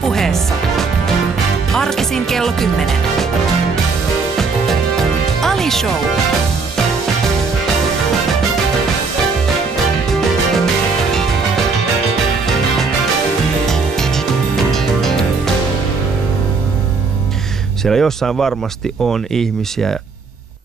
Ylepuheessa. Arkisin kello 10. Ali Show. Siellä jossain varmasti on ihmisiä,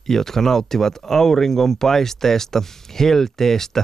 jotka nauttivat auringon paisteesta, helteestä.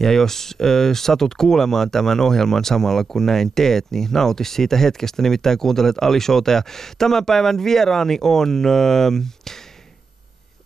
Ja jos ö, satut kuulemaan tämän ohjelman samalla kun näin teet, niin nauti siitä hetkestä. Nimittäin kuuntelet Ali Showta. Ja tämän päivän vieraani on, ö,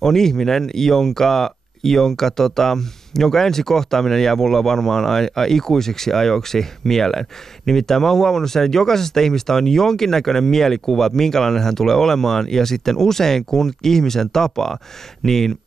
on ihminen, jonka jonka, tota, jonka ensi kohtaaminen jää mulla varmaan a, a, ikuisiksi ajoiksi mieleen. Nimittäin mä oon huomannut sen, että jokaisesta ihmistä on jonkinnäköinen mielikuva, että minkälainen hän tulee olemaan, ja sitten usein kun ihmisen tapaa, niin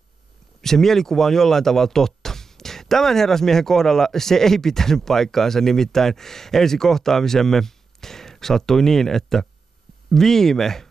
se mielikuva on jollain tavalla totta. Tämän herrasmiehen kohdalla se ei pitänyt paikkaansa, nimittäin ensi kohtaamisemme sattui niin, että viime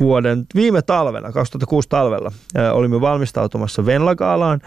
vuoden, viime talvena, 2006 talvella, ää, olimme valmistautumassa Venlagaalaan,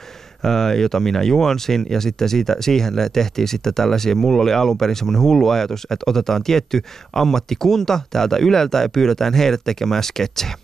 ää, jota minä juonsin, ja sitten siitä, siihen tehtiin sitten tällaisia, mulla oli alun perin semmoinen hullu ajatus, että otetaan tietty ammattikunta täältä Yleltä ja pyydetään heidät tekemään sketsejä.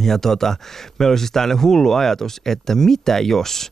Ja tota, meillä oli siis tällainen hullu ajatus, että mitä jos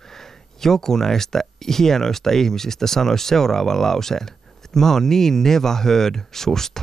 joku näistä hienoista ihmisistä sanoisi seuraavan lauseen, että mä oon niin never heard susta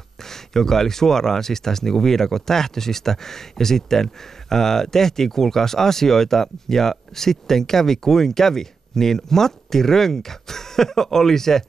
joka oli suoraan siis tästä niin viidakon tähtöisistä. Ja sitten ää, tehtiin kuulkaas asioita ja sitten kävi kuin kävi. Niin Matti Rönkä oli se,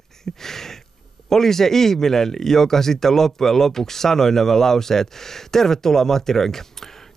oli se ihminen, joka sitten loppujen lopuksi sanoi nämä lauseet. Tervetuloa Matti Rönkä.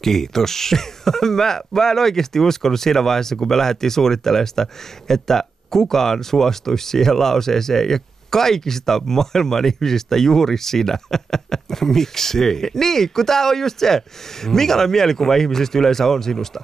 Kiitos. mä, mä en oikeasti uskonut siinä vaiheessa, kun me lähdettiin suunnittelemaan sitä, että kukaan suostuisi siihen lauseeseen. Ja kaikista maailman ihmisistä juuri sinä. Miksei? niin, kun tämä on just se. Mm. Mikälainen mielikuva ihmisistä yleensä on sinusta?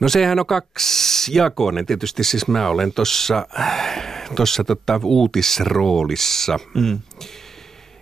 No sehän on jakoinen. Tietysti siis mä olen tuossa tossa tota uutisroolissa. Mm.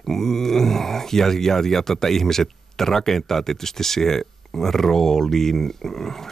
mm. Ja, ja, ja tota, ihmiset rakentaa tietysti siihen rooliin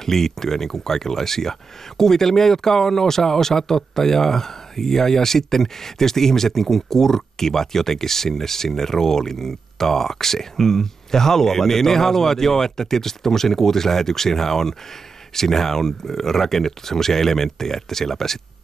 liittyen niin kuin kaikenlaisia kuvitelmia, jotka on osa, osa totta ja, ja, ja sitten tietysti ihmiset niin kuin kurkkivat jotenkin sinne, sinne roolin taakse. Mm. He haluavat. Ne, ne haluavat, joo, että tietysti tuommoisiin niin uutislähetyksiinhän on, sinnehän on rakennettu semmoisia elementtejä, että sielläpä sitten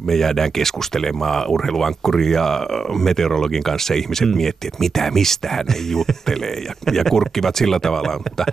me jäädään keskustelemaan urheiluankkuri ja meteorologin kanssa. Ihmiset mm. miettii, että mitä, mistä hän juttelee ja, ja kurkkivat sillä tavalla. Mutta,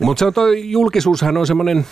mutta se on toi, julkisuushan on semmoinen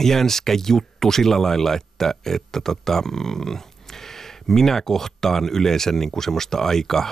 jänskä juttu sillä lailla, että, että tota, mm, minä kohtaan yleensä niin kuin semmoista aika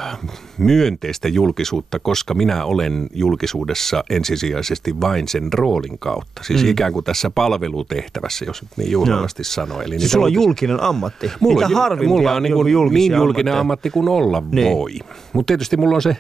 myönteistä julkisuutta, koska minä olen julkisuudessa ensisijaisesti vain sen roolin kautta. Siis mm. ikään kuin tässä palvelutehtävässä, jos nyt niin juhlavasti no. sanoo. Eli siis sulla on julkinen ammatti. Mulla, Mitä on, mulla on niin, kuin niin julkinen ammatti kuin olla niin. voi. Mutta tietysti mulla on se,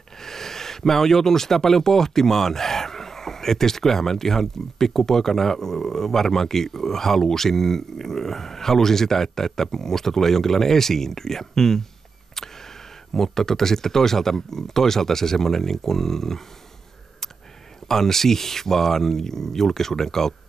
mä oon joutunut sitä paljon pohtimaan et tietysti kyllähän mä nyt ihan pikkupoikana varmaankin halusin, halusin sitä, että, että musta tulee jonkinlainen esiintyjä. Mm. Mutta tota, sitten toisaalta, toisaalta se semmoinen niin kuin ansih vaan julkisuuden kautta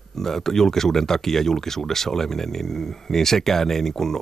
julkisuuden takia julkisuudessa oleminen, niin, niin sekään ei niin kuin,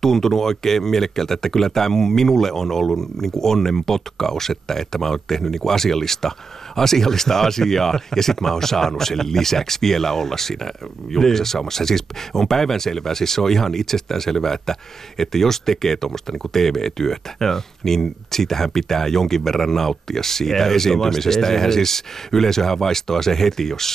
tuntunut oikein mielekkäältä, että kyllä tämä minulle on ollut niin kuin onnen potkaus, että, että mä oon tehnyt niin kuin asiallista – asiallista asiaa ja sitten mä oon saanut sen lisäksi vielä olla siinä julkisessa niin. omassa. Siis on päivänselvää, siis se on ihan itsestäänselvää, että, että jos tekee tuommoista niin TV-työtä, Joo. niin siitähän pitää jonkin verran nauttia siitä esiintymisestä. Eihän siis yleisöhän vaistoa se heti, jos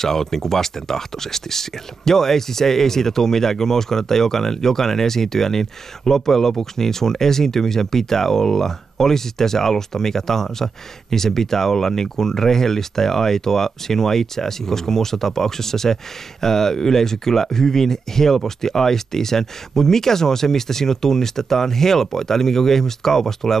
sä oot niin kuin vastentahtoisesti siellä. Joo, ei siis ei, ei siitä tule mitään. Kyllä mä uskon, että jokainen, jokainen esiintyjä, niin loppujen lopuksi niin sun esiintymisen pitää olla – olisi sitten se alusta mikä tahansa, niin sen pitää olla niin kuin rehellistä ja aitoa sinua itseäsi, mm. koska muussa tapauksessa se ää, yleisö kyllä hyvin helposti aistii sen. Mutta mikä se on se, mistä sinut tunnistetaan helpoita? Eli mikä kun ihmiset kaupasta tulee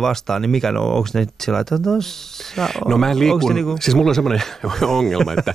vastaan, niin mikä ne on? Onko ne sillä että tossa, No mä liikun, niinku... siis mulla on semmoinen ongelma, että,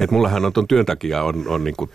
että mullahan on tuon työn takia on, on niin kuin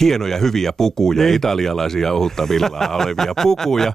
hienoja, hyviä pukuja, niin. italialaisia ohutta villaa olevia pukuja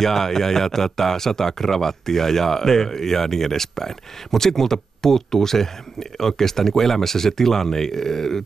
ja, ja, ja tota, sata kravattia ja Niin. ja niin edespäin. Mutta sitten multa puuttuu se oikeastaan niin kuin elämässä se tilanne, eh,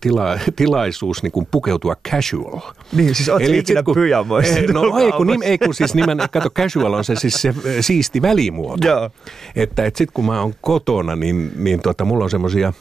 tila, tilaisuus niin kuin pukeutua casual. Niin, siis ootko Eli ikinä kun- pyjamoissa Eh, No ei kun, nim, ei kun siis nimen, kato casual on se siis se eh, siisti välimuoto. Joo. Että et sitten kun mä oon kotona, niin, niin tota, mulla on semmoisia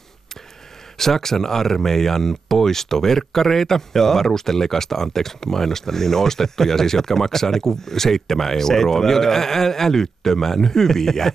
Saksan armeijan poistoverkkareita, Joo. varustelekasta, anteeksi nyt mainostan, niin ostettuja siis, jotka maksaa niinku seitsemän euroa. Seitsemän, ä- älyttömän hyviä.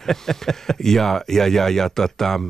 ja, ja, ja, ja tota,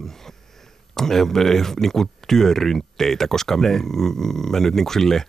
niin kuin työryntteitä, koska Niin. m- mä nyt niin kuin sille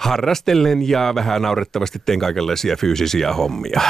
harrastellen ja vähän naurettavasti teen kaikenlaisia fyysisiä hommia.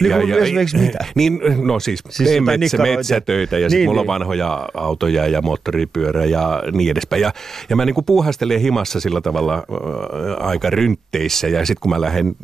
Niin ja, kuin esimerkiksi mitä? Niin, no siis, Siis teen metsä, metsätöitä ja sitten Niin, mulla on niin. vanhoja autoja ja moottoripyörä ja niin edespäin. Ja, ja mä niin kuin puuhastelen himassa sillä tavalla äh, aika ryntteissä ja sitten kun mä lähden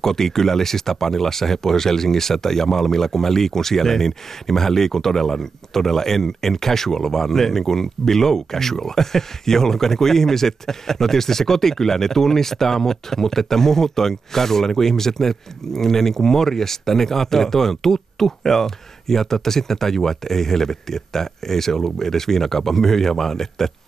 kotikylälle, siis Tapanilassa, he- Pohjois-Helsingissä tai- ja Malmilla, kun mä liikun siellä, Niin. niin, niin mähän liikun todella, todella en, en casual, vaan Niin. kuin below casual, jolloin niin kuin ihmiset, no tietysti se kotikylä ne tunnistaa, mutta, mutta että muutoin kadulla niin kuin ihmiset, ne, ne niin kuin morjesta, ne ajattelee, että toi on tuttu. Joo. Ja tota, sitten ne tajuaa, että ei helvetti, että ei se ollut edes viinakaupan myyjä, vaan että,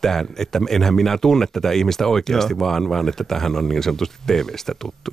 tämän, että enhän minä tunne tätä ihmistä oikeasti, Joo. vaan, vaan että tähän on niin sanotusti TV-stä tuttu.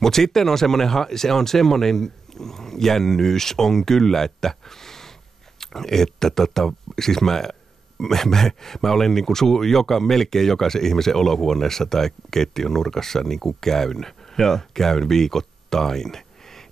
Mutta sitten on semmoinen, se on semmoinen jännyys on kyllä, että, että tota, siis mä, mä, mä, olen niin kuin su, joka, melkein jokaisen ihmisen olohuoneessa tai keittiön nurkassa niin kuin käyn, Joo. käyn viikoittain.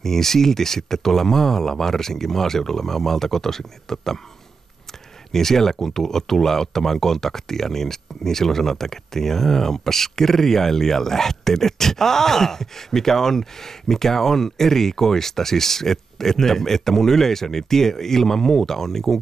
Niin silti sitten tuolla maalla varsinkin, maaseudulla, mä oon maalta kotoisin, niin tota, niin siellä kun tu- tullaan ottamaan kontaktia, niin, niin silloin sanotaan, että jaa, onpas kirjailija lähtenyt. Mikä, on, mikä on erikoista, siis et, että, Niin. niin. että mun yleisöni tie, ilman muuta on niin kuin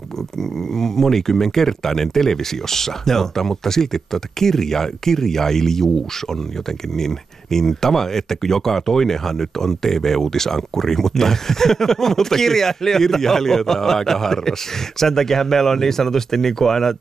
monikymmenkertainen televisiossa, Joo. mutta, mutta silti tuota kirja, kirjailijuus on jotenkin niin, niin tava, että joka toinenhan nyt on TV-uutisankkuri, mutta, mutta Kirjailijoita on. kirjailijoita on aika harvassa. Sen takia meillä on niin sanotusti niin kuin aina äh,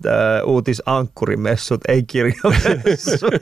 uutisankkurimessut, ei kirjamessut.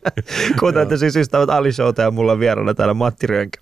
Kuten te siis ystävät Ali Showta ja mulla on vieraana täällä Matti Rönkä.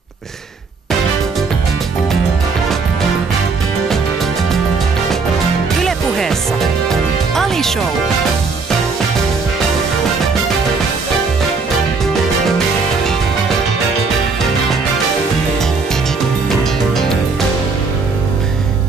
Show.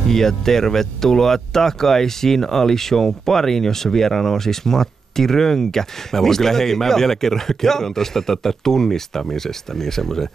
Ja tervetuloa takaisin Ali Shown pariin, jossa vieraana on siis Matti Rönkä. Mä voin Mistä kyllä, hei, mä joo. vielä kerron, kerron tuosta tota, tunnistamisesta, niin semmoisen,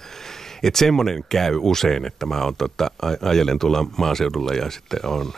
että semmoinen käy usein, että mä on, tota, ajelen tuolla maaseudulla ja sitten on,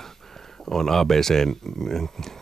on ABCn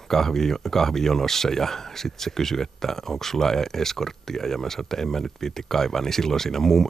kahvi, kahvijonossa ja sitten se kysyy, että onko sulla e- eskorttia ja mä sanon, että en mä nyt viitti kaivaa, niin silloin siinä mum,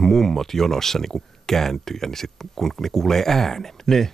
mummot jonossa niin kääntyy ja niin sit, kun ne kuulee äänen, Niin.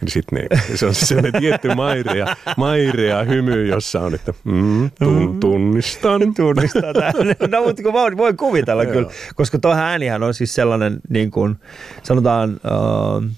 niin sitten ne, se on se sellainen tietty mairea, mairea hymy, jossa on, että mm, tun, tunnistan. tunnistaa tämän. No mutta kun voin, voin kuvitella kyllä, koska tuo äänihän on siis sellainen, niin kuin sanotaan, äh,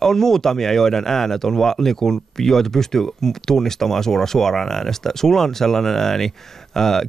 on muutamia, joiden äänet on, va, niin kuin, joita pystyy tunnistamaan suoraan, suoraan äänestä. Sulla on sellainen ääni,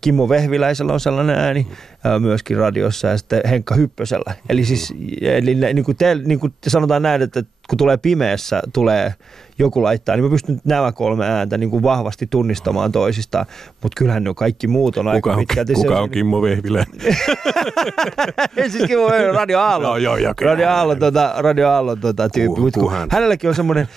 Kimmo Vehviläisellä on sellainen ääni äh, myöskin radiossa ja sitten Henkka Hyppösellä. Eli siis eli, ne- niin kuin te, niin kuin sanotaan näin, että kun tulee pimeässä, tulee joku laittaa, niin mä pystyn nämä kolme ääntä niin kuin vahvasti tunnistamaan toisistaan. Mutta kyllähän ne on kaikki muut on Kuka aika on, pitkälti kuka se- on Kimmo Vehviläinen? Siis Kimmo Vehviläinen, Radio Aallon. Joo, joo, joo. Radio Aallon, tota, Radio Aallon tota, tyyppi. Mut kun hänelläkin on semmoinen,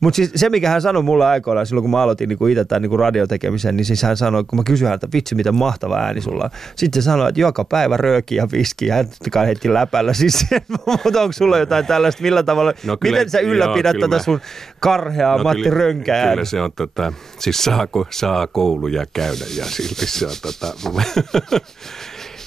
mutta siis se mikä hän sanoi mulle aikoinaan silloin kun mä aloitin niin itse tämän niin radiotekemisen, niin siis hän sanoi, kun mä kysyin häneltä, vitsi miten mahtava ääni sulla on. Sitten se sanoi, että joka päivä rööki ja viski ja hän heitti läpällä. Siis, mutta onko sulla jotain tällaista, millä tavalla, No kyllä- miten sä ylläpidät joo, tätä sun karheaa no, Matti Rönkää? Kyllä se on, tota, siis saako, saa kouluja käydä ja silti se on, tota,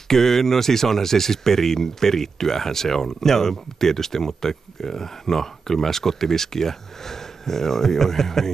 Kyllä, no siis onhan se siis perin, perittyähän se on Joo. tietysti, mutta äh, no kyllä mä skottiviskiä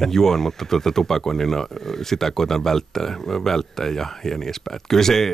juon, mutta tuota tupakoinnin no, sitä koitan välttää, välttää ja, ja niin edespäin. Et Kyllä se,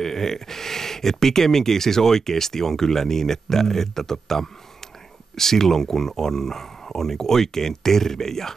että pikemminkin siis oikeasti on kyllä niin, että, mm. että tota, silloin kun on, on niin kuin oikein terve ja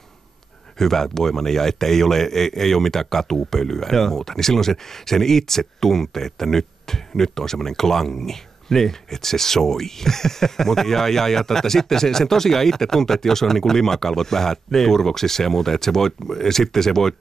hyvä voimainen ja että ei ole, ei, ei ole mitään katupölyä Joo. ja muuta, niin silloin sen, sen itse tuntee, että nyt, nyt on semmoinen klangi. Niin. että se soi. Mut, ja ja, ja tota, sitten se, sen tosiaan itse tuntee, että jos on niin kuin limakalvot vähän niin. turvoksissa ja muuta, että se voi, sitten se voi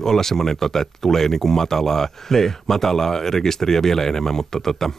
olla semmoinen, tota, että tulee niin kuin matalaa, Niin. matalaa rekisteriä vielä enemmän, mutta, tota,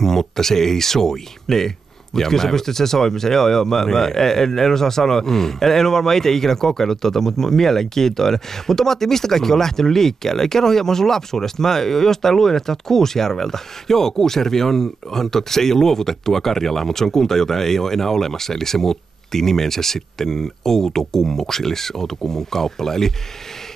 mutta se ei soi. Niin. Mutta kyllä sä mä- pystyt sen soimisen, joo joo, mä, Niin. mä en, en, osaa sanoa, mm. en, en ole varmaan itse ikinä kokeillut tota, mutta mielenkiintoinen. Mutta Matti, mistä kaikki mm. on lähtenyt liikkeelle? Kerro hieman sun lapsuudesta. Mä jostain luin, että olet Kuusjärveltä. Joo, Kuusjärvi on, on totta, se ei ole luovutettua Karjalaa, mutta se on kunta, jota ei ole enää olemassa. Eli se muutti nimensä sitten Outokummuksi, eli Outokummun kauppala. Eli,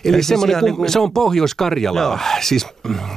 Eli siis semmoinen, kun, niin kuin- se on Pohjois-Karjalaa. Joo. Siis,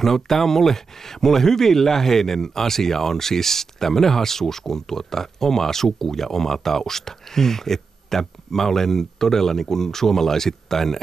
no tämä on mulle, mulle hyvin läheinen asia on siis tämmöinen hassuus kuin tuota, oma suku ja oma tausta. Hmm. Että mä olen todella niin kuin suomalaisittain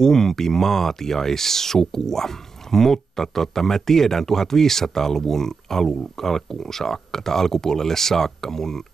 umpimaatiaissukua. Mutta tota, mä tiedän 1500-luvun alu, alkuun saakka tai alkupuolelle saakka mun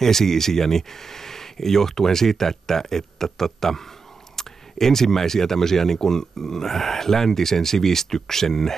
esi-isiäni johtuen siitä, että, että tota, ensimmäisiä tämmöisiä niin kuin läntisen sivistyksen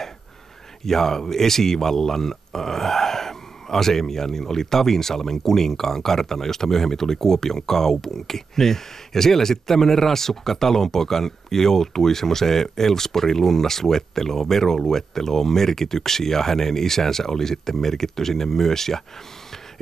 ja esivallan äh, asemia, niin oli Tavinsalmen kuninkaan kartano, josta myöhemmin tuli Kuopion kaupunki. Niin. Ja siellä sitten tämmöinen rassukka talonpoika joutui semmoiseen Elfsborgin lunnasluetteloon, veroluetteloon merkityksiin ja hänen isänsä oli sitten merkitty sinne myös. Ja,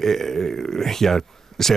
eh, ja se,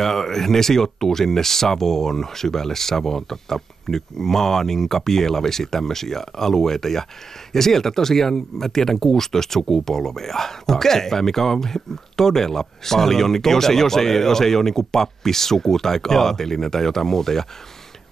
ne sijoittuu sinne Savoon, syvälle Savoon, tota, nyt Maaninka, Pielavesi, tämmöisiä alueita. Ja, ja sieltä tosiaan mä tiedän 16 sukupolvea taaksepäin, mikä on todella Se on paljon, jos, todella jos, paljon, ei, joo. jos ei ole niin pappissuku tai aatelinen tai jotain muuta. Ja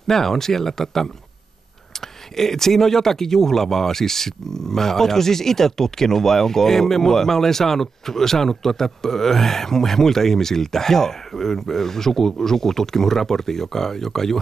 nämä on siellä tota, et siinä on jotakin juhlavaa. Siis mä Oletko siis itse tutkinut vai onko ollut? en, mä, mä olen saanut, saanut tuota, äh, muilta ihmisiltä Joo. äh, suku, sukututkimusraportin, joka, joka ju,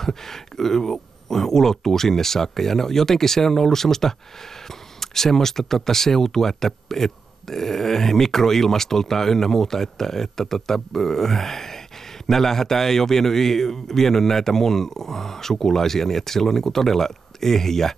ulottuu sinne saakka. Ja no, jotenkin se on ollut semmoista, semmoista tota seutua, että, että äh, mikroilmastolta ynnä muuta, että, että tota, äh, nälähätä ei ole vienyt, vienyt näitä mun sukulaisia, niin että siellä on niin kuin todella ehjä,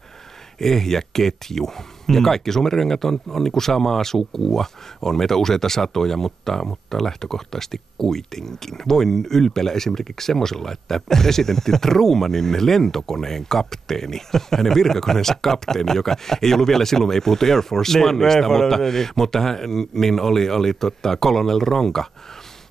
ehjä ketju. Ja kaikki suomenrengät on, on niin kuin samaa sukua. On meitä useita satoja, mutta, mutta lähtökohtaisesti kuitenkin. Voin ylpeillä esimerkiksi semmoisella, että presidentti Trumanin lentokoneen kapteeni, hänen virkakoneensa kapteeni, joka ei ollut vielä silloin, ei puhuttu Air Force Niin, Oneista, mutta, niin. mutta hän, niin oli, oli tota Colonel Ronka,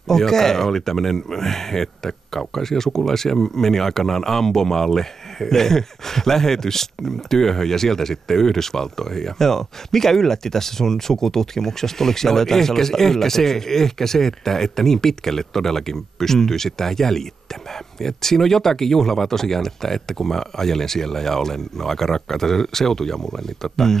Okei. joka oli tämmöinen, että kaukaisia sukulaisia meni aikanaan Ambomaalle Niin. lähetystyöhön ja sieltä sitten Yhdysvaltoihin. Ja Joo. Mikä yllätti tässä sun sukututkimuksessa? Tuliko siellä No, jotain ehkä, sellaista ehkä, se, ehkä se, että, että niin pitkälle todellakin pystyy mm. sitä jäljittämään. Et siinä on jotakin juhlavaa tosiaan, että, että kun mä ajelen siellä ja olen no, aika rakkaita se- seutuja mulle, niin tota, mm.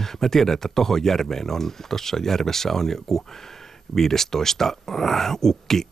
mä tiedän, että tohon järveen on, tuossa järvessä on joku 15 äh, ukki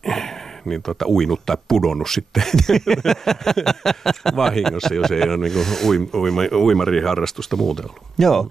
niin tota, uinut tai pudonnut sitten vahingossa, jos ei ole niin kuin uima, uimariharrastusta muuten ollut. Joo.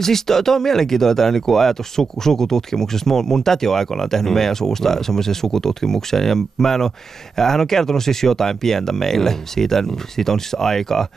Siis tuo on mielenkiintoinen tämä niinku ajatus suku, sukututkimuksesta. Mun, mun täti on aikoinaan tehnyt mm. meidän suusta mm. semmoisen sukututkimuksen. Ja mä en ole, hän on kertonut siis jotain pientä meille. Mm. Siitä, siitä on siis aikaa.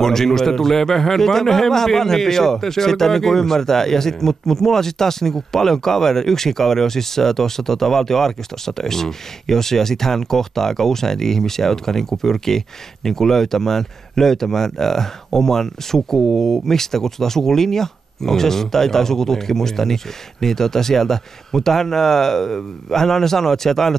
Kun sinusta ö, tulee vähän vanhempi, vähän vanhempi niin joo. sitten se sitten niinku kiinnostaa. ymmärtää. Ja sit, mut, mut mulla on siis taas niinku paljon kaveri, yksi kaveri on siis tuossa tota, valtioarkistossa töissä, mm. jos, ja sitten hän kohtaa aika usein ihmisiä, jotka niinku pyrkii niinku löytämään, löytämään äh, oman suku, miksi sitä kutsutaan, sukulinja? Onko se, Mhm, tai, tai sukututkimusta, niin, niin, niin, niin tota sieltä. Mutta hän, äh, hän aina sanoo, että sieltä aina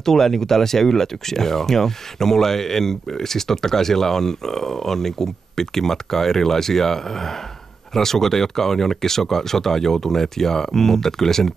tulee niinku tällaisia yllätyksiä. Joo. Joo. No mulla ei, en, siis totta kai siellä on, on niin kuin pitkin matkaa erilaisia äh, rassukoita, jotka on jonnekin soka, sotaan joutuneet, ja, mm. mutta kyllä se nyt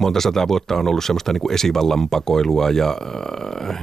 monta sataa vuotta on ollut semmoista niin kuin esivallan pakoilua ja,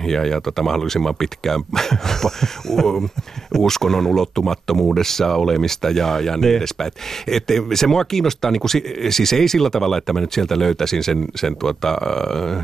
ja, ja tota, mahdollisimman pitkään uskonnon ulottumattomuudessa olemista ja, ja niin Niin. edespäin. Et, et, se mua kiinnostaa, niin kuin, si- siis ei sillä tavalla, että mä nyt sieltä löytäisin sen, sen tuota,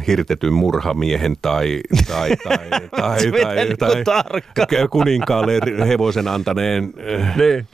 hirtetyn murhamiehen tai, tai, tai, tai, tai, niinku tai, tarkkaan. tai kuninkaalle hevosen antaneen Niin.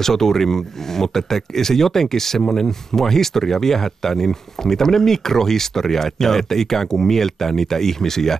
Soturin, mutta että se jotenkin semmoinen, mua historia viehättää, niin, niin tämmöinen mikrohistoria, että, Joo. että ikään kuin mieltää niitä ihmisiä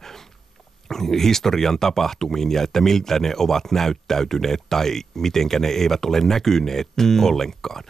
historian tapahtumiin ja että miltä ne ovat näyttäytyneet tai mitenkä ne eivät ole näkyneet mm. ollenkaan.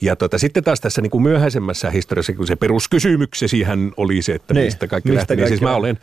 Ja tota, sitten taas tässä niin kuin myöhäisemmässä historiassa, kun se peruskysymyksesi hän oli se, että niin, mistä kaikki mistä lähti, niin siis mä olen,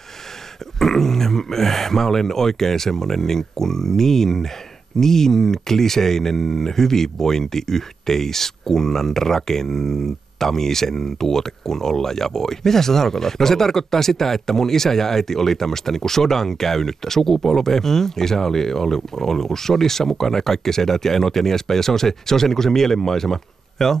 mä olen oikein semmoinen niin, kuin niin niin kliseinen hyvinvointiyhteiskunnan rakent tamisen tuote kuin olla ja voi. Mitä se tarkoittaa? No se tarkoittaa sitä, että mun isä ja äiti oli tämmöistä niin sodan käynyttä sukupolvea. Mm. Isä oli, oli, oli ollut sodissa mukana ja kaikki sedät ja enot ja niin edespäin. Ja se on se, se, on se, niin kuin se mielenmaisema. Joo.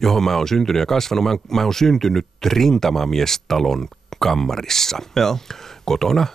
johon mä oon syntynyt ja kasvanut. Mä, mä oon syntynyt rintamamiestalon kammarissa. Joo kotona.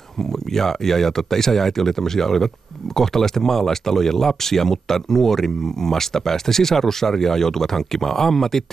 Ja, ja, ja totta, isä ja äiti oli tämmöisiä, olivat kohtalaisten maalaistalojen lapsia, mutta nuorimmasta päästä sisarussarjaa joutuvat hankkimaan ammatit.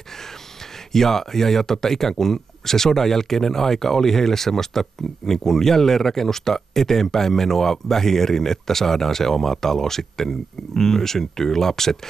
Ja, ja, ja tota, ikään kuin se sodan jälkeinen aika oli heille semmoista niin kuin jälleenrakennusta eteenpäin menoa vähierin, että saadaan se oma talo sitten, mm. syntyy lapset.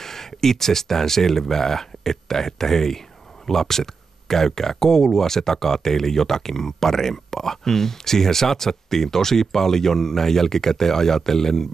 Itsestään selvää, että, että hei, lapset käykää koulua, se takaa teille jotakin parempaa. Mm. Siihen satsattiin tosi paljon näin jälkikäteen ajatellen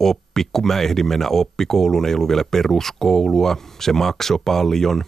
oppi, kun mä ehdin mennä oppikouluun, ei ollut vielä peruskoulua, se maksoi paljon.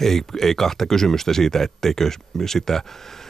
Ei, ei kahta kysymystä siitä, etteikö sitä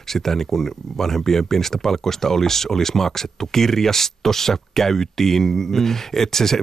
sitä niin kuin vanhempien pienistä palkoista olisi, olisi maksettu. Kirjastossa käytiin, mm. että se, se,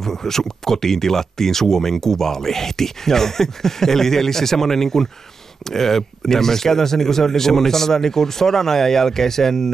kotiin tilattiin Suomen Kuvalehti. eli, eli se semmoinen niin kuin, niin siis käytännössä niin kuin se on niin kuin, sanotaan niin kuin sodan ajan jälkeisen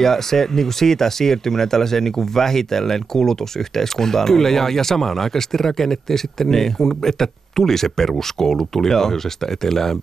ja se, niin kuin siitä siirtyminen tällaiseen niin kuin vähitellen kulutusyhteiskuntaan. Kyllä on, ja, ja samaan aikaisesti rakennettiin sitten, niin. Niin kuin, että tuli se peruskoulu, tuli Joo. pohjoisesta etelään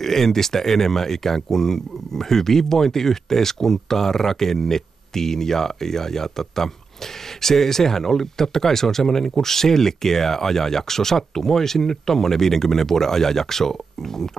entistä enemmän ikään kuin hyvinvointiyhteiskuntaa rakennettiin ja, ja, ja tota, se, sehän oli, totta kai se on semmoinen niin kuin selkeä ajanjakso. Sattumoisin nyt tuommoinen 50 vuoden ajanjakso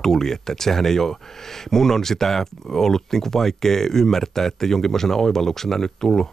tuli, että, että sehän ei ole, mun on sitä ollut niin kuin vaikea ymmärtää, että jonkinlaisena oivalluksena nyt tullut,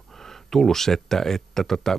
tullut se, että, että tota,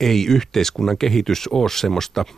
ei yhteiskunnan kehitys ole semmoista –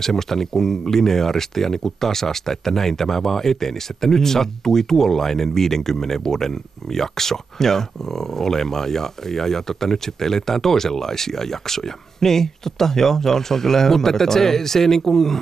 semmoista niin kuin lineaarista ja niin kuin tasasta, että näin tämä vaan etenisi. Että nyt hmm. sattui tuollainen 50 vuoden jakso Joo. olemaan ja, ja, ja tota, nyt sitten eletään toisenlaisia jaksoja. Niin, totta, joo, se on, se on kyllä Mutta että se, se, niin kuin,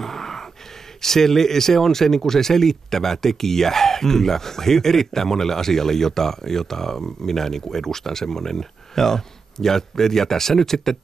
se, se on se, niin kuin se selittävä tekijä mm. kyllä erittäin monelle asialle, jota, jota minä niin kuin edustan semmoinen. Joo. Ja, ja tässä nyt sitten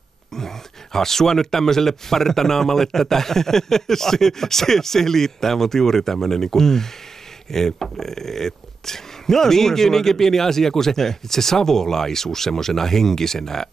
hassua nyt tämmöiselle partanaamalle tätä se, se, selittää, mutta juuri tämmöinen niin kuin, mm. et, et, niinkin, niinkin pieni asia kuin se, se savolaisuus semmoisena henkisenä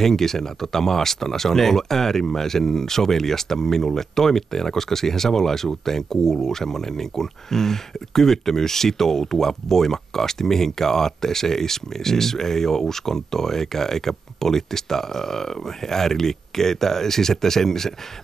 henkisenä tota maastona. Se on ne. Niin. ollut äärimmäisen soveliasta minulle toimittajana, koska siihen savolaisuuteen kuuluu semmoinen niin kuin mm. kyvyttömyys sitoutua voimakkaasti mihinkään aatteeseen ismiin. Mm. Siis ei ole uskontoa eikä, eikä poliittista äh, ääriliikkeitä. Siis että sen,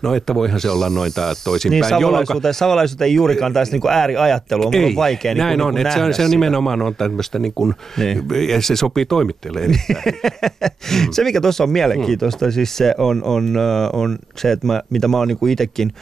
no että voihan se olla noin toisinpäin. Niin, savolaisuuteen, savolaisuuteen ei juurikaan taisi niin ääriajattelua, ei, on vaikea niin näin niin on, että se, on, se on nimenomaan on tämmöistä niin kuin, niin. ja se sopii toimittajalle erittäin. mm. Se mikä tuossa on mielenkiintoista, mm. siis se on, on, on se, että mä, mitä mä oon niin itsekin,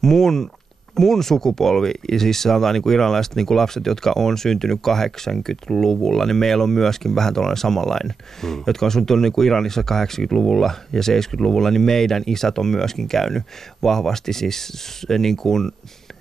mun mun sukupolvi, siis sanotaan niin kuin iranilaiset niin kuin lapset, jotka on syntynyt 80-luvulla, niin meillä on myöskin vähän tuollainen samanlainen, hmm. jotka on syntynyt niin kuin Iranissa 80-luvulla ja 70-luvulla, niin meidän isät on myöskin käynyt vahvasti siis niin kuin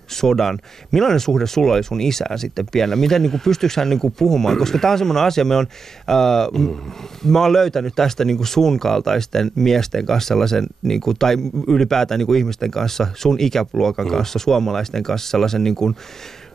sodan. Millainen suhde sulla oli sun isään sitten pienellä? Miten niin kuin, pystyykö hän niin kuin, puhumaan? Koska tämä on semmoinen asia, me on, äh, mm. mä oon löytänyt tästä niin kuin sun kaltaisten miesten kanssa sellaisen, niin kuin, tai ylipäätään niin kuin ihmisten kanssa, sun ikäluokan mm. kanssa, suomalaisten kanssa sellaisen niin kuin,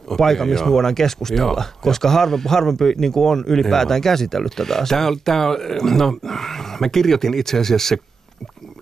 okay, paikan, missä me voidaan keskustella, joo, koska harvempi, harvempi niin kuin on ylipäätään joo. käsitellyt tätä asiaa. Tämä, tämä, no, mä kirjoitin itse asiassa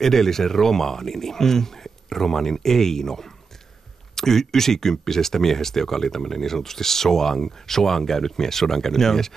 edellisen romaanini, mm. romaanin Eino – ysikymppisestä miehestä, joka oli tämmöinen niin sanotusti soan, soan käynyt mies, sodan käynyt Joo. mies.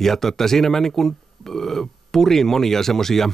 Ja tota, siinä mä niin kuin purin monia semmoisia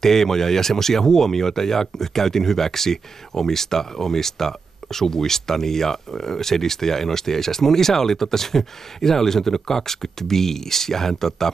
teemoja ja semmoisia huomioita ja käytin hyväksi omista, omista suvuistani ja sedistä ja enoista ja isästä. Mun isä oli, tota, isä oli syntynyt 25 ja hän tota,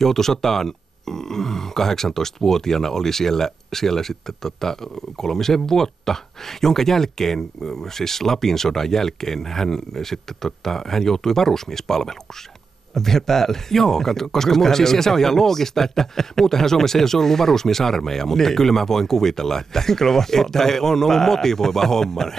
joutui sotaan 18-vuotiaana oli siellä, siellä sitten tota kolmisen vuotta, jonka jälkeen, siis Lapin sodan jälkeen, hän, sitten tota, hän joutui varusmiespalvelukseen. Vielä päälle. Joo, kato, koska Koska mun, siis, ja se on ihan loogista, että muutenhan Suomessa ei olisi ollut varusmiesarmeija, mutta Niin. kyllä mä voin kuvitella, että, Kyllä että on ollut motivoiva homma.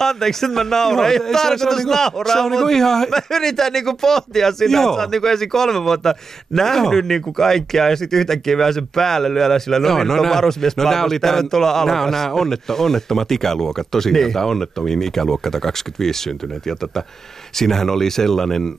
Anteeksi, että mä nauran. Joo, Ei se- se on tarkoitus niinku- nauraa, se on niinku mutta ihan- mä yritän niinku pohtia sitä, Joo. että sä oot niinku ensin kolme vuotta nähnyt Joo. niinku kaikkia ja sitten yhtäkkiä vielä sen päälle lyödä sillä, no, no, no nää- varusmies no, nää oli tervetuloa Nämä on nämä onnetto, onnettomat ikäluokat, tosiaan Niin. tämä onnettomiin ikäluokka 25 syntyneet. Ja tota, siinähän oli sellainen,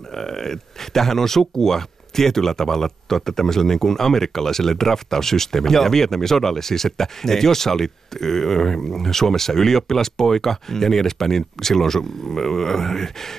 äh, tähän on sukua tietyllä tavalla tuotta tämmöiselle niin kuin amerikkalaiselle draftaussysteemille Joo. ja Vietnamin sodalle siis, että, Niin. että jos sä olit ö, Suomessa ylioppilaspoika mm. ja niin edespäin, niin silloin su, ö,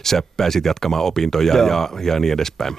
sä pääsit jatkamaan opintoja Joo. ja, ja niin edespäin.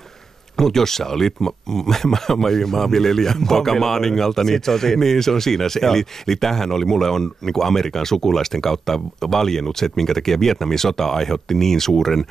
Mutta jos sä olit ma- ma- ma- maanviljelijä poika Maaningalta, niin se on siinä. niin se on siinä. Se, eli, eli tähän oli mulle on niin kuin Amerikan sukulaisten kautta valjennut se, että minkä takia Vietnamin sota aiheutti niin suuren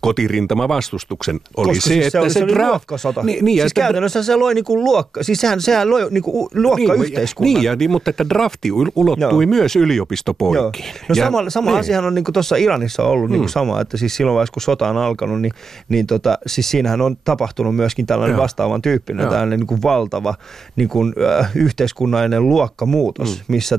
kotirintama vastustuksen. Oli Koska se, siis että se oli, se oli dra- luokkasota. Niin, niin, siis että- käytännössä se loi niinku luokka, siis sehän, sehän loi niinku luokkayhteiskunnan. Niin, ja, niin, mutta että drafti ul- ulottui Joo. myös Joo. yliopistopoikiin. No Ja- sama, sama niin. asiahan on niin tuossa Iranissa ollut niin sama, että siis silloin vaiheessa kun sota on alkanut, niin, niin tota, siis siinähän on tapahtunut myöskin tällainen Joo. vastaavan tyyppinen, Joo. tällainen niin kuin valtava niin kuin, äh, yhteiskunnallinen luokkamuutos, mm. missä,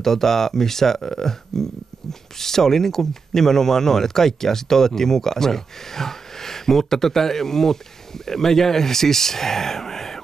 tota, missä äh, se oli niin kuin nimenomaan noin, että kaikkia sitten otettiin mm. mukaan siihen. Joo. Mutta tota, mut, mä jä, siis,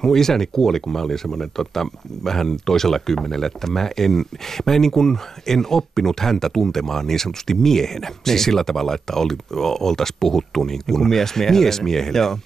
mun isäni kuoli, kun mä olin semmoinen tota, vähän toisella kymmenellä, että mä en, mä en, niin kuin, en oppinut häntä tuntemaan niin sanotusti miehenä. Niin. Siis sillä tavalla, että oli, oltaisiin puhuttu niin kuin, Niin kuin miesmiehelle. miesmiehelle. Joo.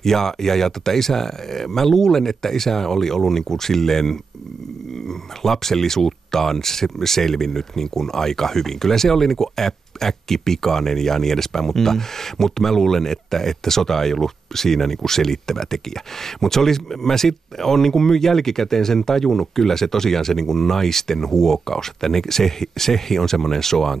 Ja, ja, ja tota isä, mä luulen, että isä oli ollut niin kuin silleen mm, lapsellisuuttaan se- selvinnyt niin kuin aika hyvin. Kyllä se oli niin kuin äp, äkkipikainen ja niin edespäin, mutta, mm. mutta mä luulen, että, että sota ei ollut siinä niin kuin selittävä tekijä. Mutta se oli, mä sit on niin kuin jälkikäteen sen tajunnut kyllä se tosiaan se niin kuin naisten huokaus, että ne, se, Sehi on semmoinen soaan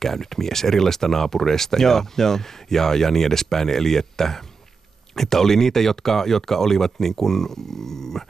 käynyt mies erilaisista naapureista ja, joo. ja, ja niin edespäin. Eli että, että oli niitä, jotka, jotka olivat niin kuin mm,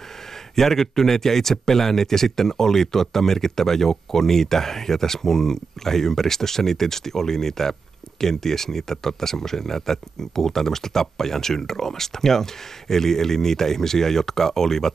järkyttyneet ja itse pelänneet ja sitten oli tuota merkittävä joukko niitä ja tässä mun lähiympäristössäni tietysti oli niitä kenties niitä tota, semmoisia, näitä, puhutaan tämmöistä tappajan syndroomasta. Joo. Eli, eli niitä ihmisiä, jotka olivat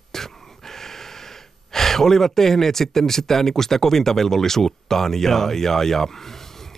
olivat tehneet sitten sitä, niin kuin sitä kovinta velvollisuuttaan ja, Joo. ja, ja,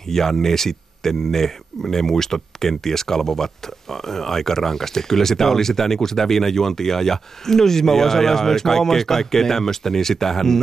ja ne sitten ne, ne muistot kenties kalvovat ä, aika rankasti. Että kyllä sitä Joo. oli sitä, niin kuin sitä viinanjuontia ja, No siis mä ja, sanoa ja kaikkea, omasta- kaikkea niin. tämmöistä, niin sitähän, mm.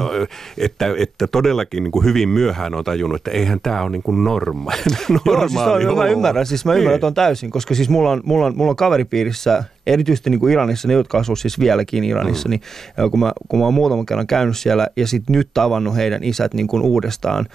että, että todellakin niin kuin hyvin myöhään on tajunnut, että eihän tämä ole niin kuin norma, Joo, normaali siis toi, mä ymmärrän, siis mä ymmärrän Niin. täysin, koska siis mulla on, mulla on, mulla on kaveripiirissä, erityisesti niin kuin Iranissa, ne jotka asuu siis vieläkin Iranissa, mm. niin ja kun mä, kun mä oon muutaman kerran käynyt siellä ja sitten nyt tavannut heidän isät niin kuin uudestaan,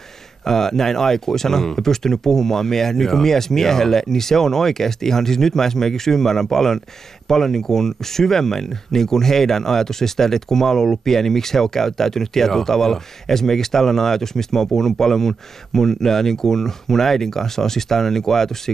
ää, näin aikuisena mm. ja pystynyt puhumaan mie- niin kuin Joo, mies miehelle, niin se on oikeasti ihan, siis nyt mä esimerkiksi ymmärrän paljon, paljon niin kuin syvemmän niin kuin heidän ajatus, siis sitä, että kun mä oon ollut pieni, miksi he on käyttäytynyt tietyllä Joo, tavalla. joo. Esimerkiksi tällainen ajatus, mistä mä oon puhunut paljon mun, mun, niin kuin, mun äidin kanssa, on siis tällainen niin kuin ajatus,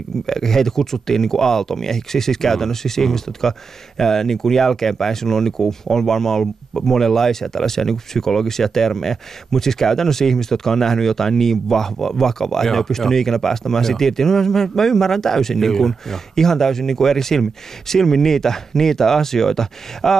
heitä kutsuttiin niin kuin aaltomiehiksi, siis käytännössä siis ihmiset, jotka ää, niin kuin jälkeenpäin, silloin on, niin kuin, on varmaan ollut monenlaisia tällaisia niin kuin psykologisia termejä, mutta siis käytännössä ihmiset, jotka on nähnyt jotain niin vahva, vakavaa, että ne ei pystynyt ikinä päästämään siitä irti. No, mä, mä ymmärrän täysin, niin kuin, ihan täysin niin kuin eri silmin, silmin niitä, niitä asioita.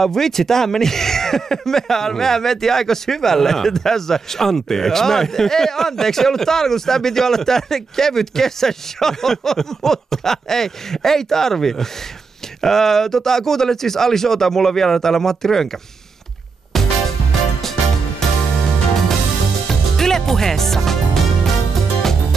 Uh, vitsi, tähän meni, mehän, mehän mentiin aika syvälle Jaa. tässä. Anteeksi, mä- Ante- ei, anteeksi, ei ollut tarkoitus. Tämä piti olla tämmöinen kevyt kesäshow, mutta ei, ei tarvi. Öö, tota, kuuntelet siis Ali Showta, mulla on vielä täällä Matti Rönkä. Ylepuheessa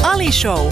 Ali Show.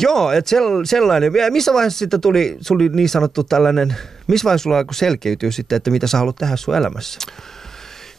Joo, että sell, sellainen. Ja missä vaiheessa sitten tuli, tuli niin sanottu tällainen, missä vaiheessa sulla alkoi selkeytyä sitten, että mitä sä haluat tehdä sun elämässä?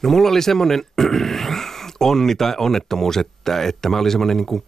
No mulla oli semmoinen onni tai onnettomuus, että, että mä olin semmoinen niin kuin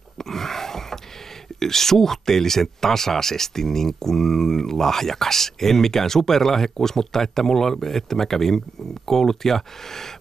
suhteellisen tasaisesti niin kuin lahjakas. En mikään superlahjakkuus, mutta että, mulla, että mä kävin koulut ja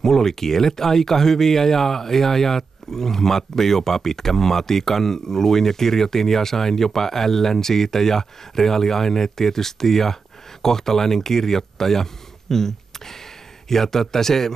mulla oli kielet aika hyviä ja, ja, ja mat, jopa pitkän matikan luin ja kirjoitin ja sain jopa ällän siitä ja reaaliaineet tietysti ja kohtalainen kirjoittaja. Hmm. Ja tota se,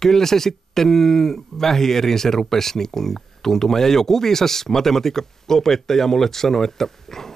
kyllä se sitten sitten vähierin se rupesi niin kuin tuntumaan. Ja joku viisas matematiikan opettaja mulle sanoi, että,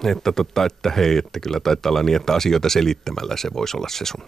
että, tota, että hei, että kyllä taitaa olla niin, että asioita selittämällä se voisi olla se sun,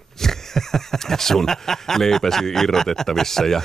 sun leipäsi irrotettavissa. Ja,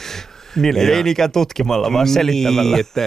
niin, ja, ei niinkään tutkimalla, vaan niin, selittämällä. Että,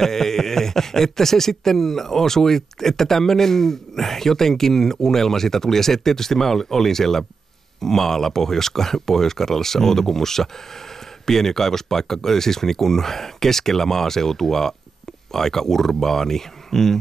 että se sitten osui, että tämmöinen jotenkin unelma sitä tuli. Ja se tietysti mä olin siellä maalla Pohjois- Pohjois-Karjalassa, mm. Outokummussa, pieni kaivospaikka, siis niin kuin keskellä maaseutua aika urbaani mm.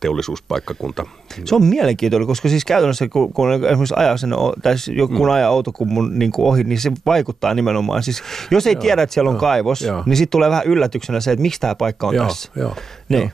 teollisuuspaikkakunta. Se on mielenkiintoinen, koska siis käytännössä kun, kun esimerkiksi ajaa sen, tai kun mm. ajaa autokummun niin kuin ohi, niin se vaikuttaa nimenomaan. Siis, jos ei joo, tiedä, että siellä on joo, kaivos, joo. niin sitten tulee vähän yllätyksenä se, että miksi tämä paikka on joo, tässä. Joo, niin. joo.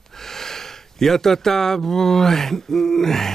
Ja tota,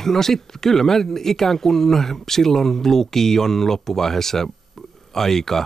no sitten kyllä mä ikään kuin silloin lukion loppuvaiheessa aika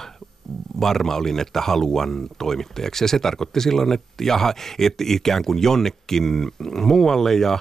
varma olin, että haluan toimittajaksi. Ja se tarkoitti silloin, että, jaha, että ikään kuin jonnekin muualle ja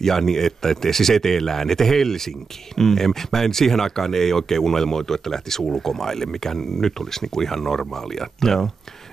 ja niin, että, että siis etelään, että Helsinkiin. Mm. En, mä en, siihen aikaan ei oikein unelmoitu, että lähti ulkomaille, mikä nyt olisi niin kuin ihan normaalia. Että, Joo.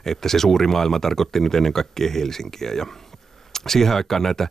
että se suuri maailma tarkoitti nyt ennen kaikkea Helsinkiä. Ja siihen aikaan näitä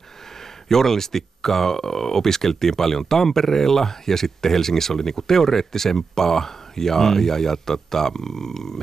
journalistikkaa opiskeltiin paljon Tampereella ja sitten Helsingissä oli niin kuin teoreettisempaa ja, mm. ja, ja tota,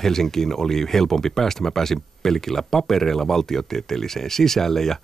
Helsinkiin oli helpompi päästä. Mä pääsin pelkillä papereilla valtiotieteelliseen sisälle ja,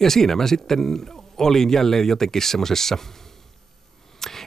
ja siinä mä sitten olin jälleen jotenkin semmoisessa,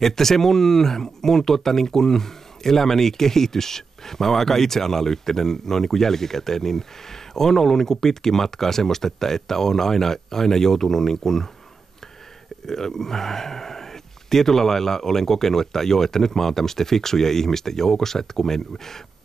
että se mun, mun tuota niin kuin elämäni kehitys, mä oon aika mm. itseanalyyttinen noin niin kuin jälkikäteen, niin on ollut niin kuin pitkin matkaa semmoista, että, että on aina, aina joutunut niin kuin, tietyllä lailla olen kokenut, että joo, että nyt mä oon tämmöisten fiksujen ihmisten joukossa, että kun men,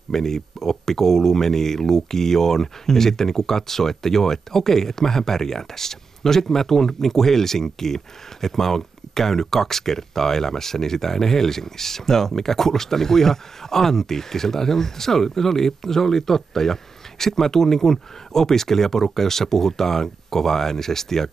meni oppikouluun, meni lukioon mm. ja sitten niin kuin katsoo, että joo, että okei, että mähän pärjään tässä. No sitten mä tuun niin kuin Helsinkiin, että mä oon käynyt kaksi kertaa elämässäni sitä ennen Helsingissä, no. mikä kuulostaa niin kuin ihan antiikkiselta. Se oli, se oli, se oli totta ja sitten mä tuun niin kuin opiskelijaporukka, jossa puhutaan kovaäänisesti ja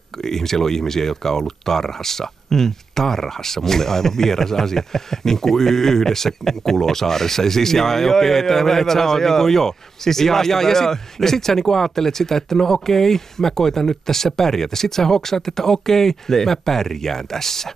siellä on ihmisiä, jotka on ollut tarhassa. Mm. Tarhassa, mulle aivan vieras asia, niin kuin yhdessä Kulosaaressa. Ja siis, ja, niin, okei, että, joo, että sä oot niin kuin, joo. Siis ja, ja, ja, sit, ja sit sä niin kuin ajattelet sitä, että no okei, mä koitan nyt tässä pärjätä. Sitten sä hoksaat, että okei, niin. mä pärjään tässä.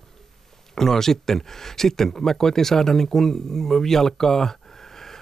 No sitten, sitten mä koitin saada niin kuin jalkaa –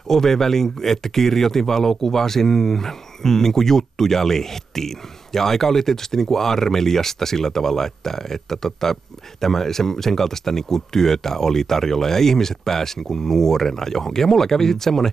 ovevälin, että kirjoitin, valokuvasin hmm. niin kuin juttuja lehtiin. Ja aika oli tietysti niin kuin armeliasta sillä tavalla, että, että tota, tämä, sen, sen kaltaista niin kuin työtä oli tarjolla ja ihmiset pääsivät niin kuin nuorena johonkin. Ja mulla kävi hmm. sitten semmoinen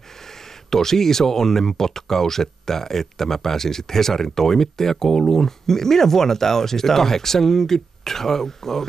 tosi iso onnenpotkaus, että, että mä pääsin sitten Hesarin toimittajakouluun. M- minä vuonna tämä on siis? Tämä 80,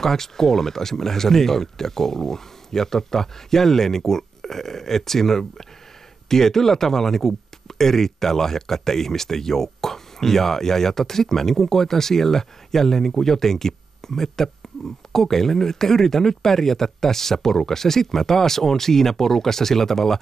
83 taisin mennä Hesarin niin. toimittajakouluun. Ja tota, jälleen niin kuin, että siinä tietyllä tavalla niin kuin erittäin lahjakkaiden ihmisten joukko. Mm. Ja, ja, ja tota, sitten mä niin kuin koitan siellä jälleen niin kuin jotenkin, että kokeilen nyt, että yritän nyt pärjätä tässä porukassa. Sitten mä taas on siinä porukassa sillä tavalla,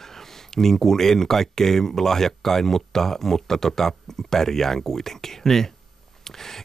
niin kuin en kaikkein lahjakkain, mutta, mutta tota, pärjään kuitenkin. Niin.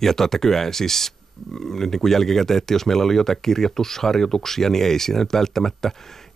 Ja tota, kyllä siis nyt niin kuin jälkikäteen, että jos meillä oli jotain kirjoitusharjoituksia, niin ei siinä nyt välttämättä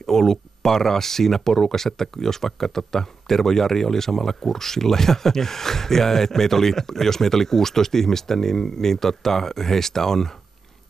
ollut paras siinä porukassa, että jos vaikka tota, Tervo Jari oli samalla kurssilla ja, yeah. ja et meitä oli, jos meitä oli 16 ihmistä, niin, niin tota, heistä on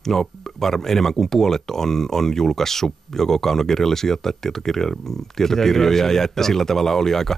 no, var, enemmän kuin puolet on, on julkaissut joko kaunokirjallisia tai tietokirja, tietokirjoja ja että joo. sillä tavalla oli aika,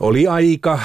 oli aika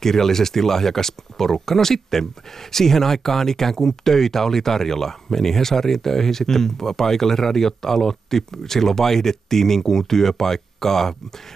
kirjallisesti lahjakas porukka. No sitten siihen aikaan ikään kuin töitä oli tarjolla. Meni Hesariin töihin, sitten mm. paikalle radiot aloitti, silloin vaihdettiin niin kuin työpaikkaa.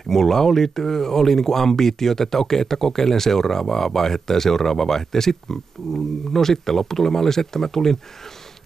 Mulla oli, oli niin kuin ambitiot, että okei, että kokeilen seuraavaa vaihetta ja seuraavaa vaihetta. Ja sitten, no sitten lopputulema oli se, että mä tulin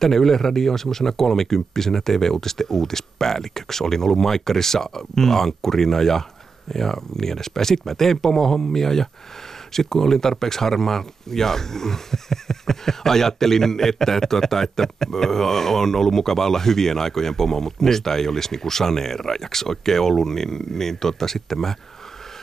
tänne Yle Radioon semmoisena kolmikymppisenä TV-uutisten uutispäälliköksi. Olin ollut Maikkarissa mm. ankkurina ja, ja niin edespäin. Sitten mä tein pomohommia ja sitten kun olin tarpeeksi harmaa ja ajattelin, että, että, että, on ollut mukava olla hyvien aikojen pomo, mutta musta niin. ei olisi niin kuin saneerajaksi oikein ollut, niin, niin tota, sitten mä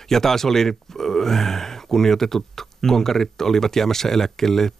ja taas oli kunnioitetut mm. konkarit olivat jäämässä eläkkeelle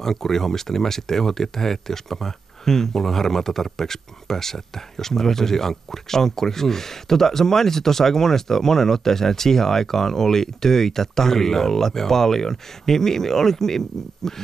ankkurihommista, niin mä sitten ehdotin, että hei, että jospa mä Hmm. Mulla on harmaata tarpeeksi päässä, että jos mä rupesin ankkuriksi. Ankkuriksi. Hmm. Tota, sä mainitsit tuossa aika monesta, monen otteeseen, että siihen aikaan oli töitä tarjolla Kyllä, paljon. Niin, mi, oli, mi,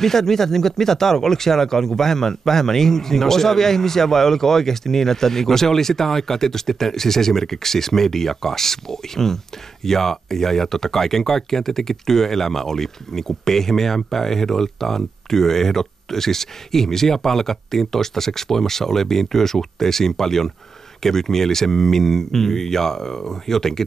mitä, mitä, niin, mitä tarko, oliko siellä aikaa niin vähemmän, vähemmän ihmis, niin no osaavia se, ihmisiä vai oliko oikeasti niin, että... Niin kuin... No se oli sitä aikaa tietysti, että siis esimerkiksi siis media kasvoi. Hmm. Ja, ja, ja tota, kaiken kaikkiaan tietenkin työelämä oli niin kuin pehmeämpää ehdoiltaan, työehdot siis ihmisiä palkattiin toistaiseksi voimassa oleviin työsuhteisiin paljon kevytmielisemmin mm. ja jotenkin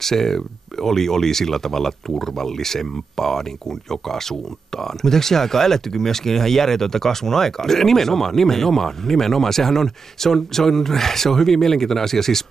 se oli, oli sillä tavalla turvallisempaa niin kuin joka suuntaan. Mutta eikö siihen aikaan elettykin myöskin ihan järjetöntä kasvun aikaa? Nimenomaan, nimenomaan, niin. nimenomaan. Sehän on, se on, se on, se on hyvin mielenkiintoinen asia. Siis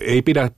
ei pidä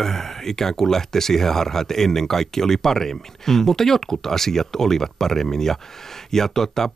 äh, ikään kuin lähteä siihen harhaan, että ennen kaikki oli paremmin. Mm. Mutta jotkut asiat olivat paremmin ja, ja tota,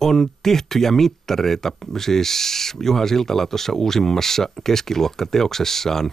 on tiettyjä mittareita, siis Juha Siltala tuossa uusimmassa keskiluokkateoksessaan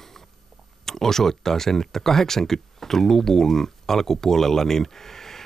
osoittaa sen, että 80-luvun alkupuolella niin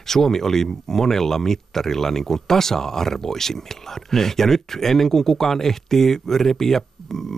Suomi oli monella mittarilla niin kuin tasa-arvoisimmillaan. Ne. Ja nyt ennen kuin kukaan ehtii repiä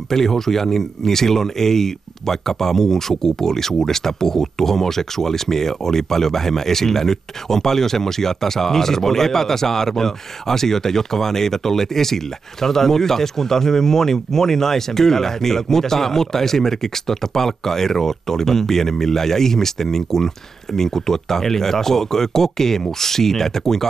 pelihousuja, niin, niin silloin ei vaikkapa muun sukupuolisuudesta puhuttu. Homoseksualismi oli paljon vähemmän esillä. Mm. Nyt on paljon semmoisia tasa-arvon, niin siis epätasa-arvon joo. asioita, jotka vaan eivät olleet esillä. Sanotaan, mutta, että yhteiskunta on hyvin moni, moninaisempi kyllä, tällä hetkellä niin, mutta, mutta esimerkiksi tuota, palkkaerot olivat mm. pienemmillään ja ihmisten niin kuin, niin kuin tuota, ko- kokemus siitä, niin. että kuinka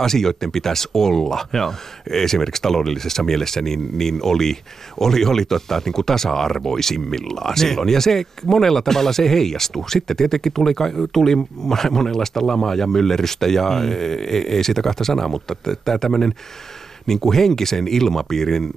asioiden pitäisi olla joo. esimerkiksi taloudellisessa mielessä, niin, niin oli, oli, oli tota, niin kuin tasa-arvoisimmillaan niin. silloin. Ja se monella tavalla se heijastuu. Sitten tietenkin tuli, tuli monenlaista lamaa ja myllerrystä ja mm. ei, ei siitä kahta sanaa, mutta tämä tämmöinen niin kuin henkisen ilmapiirin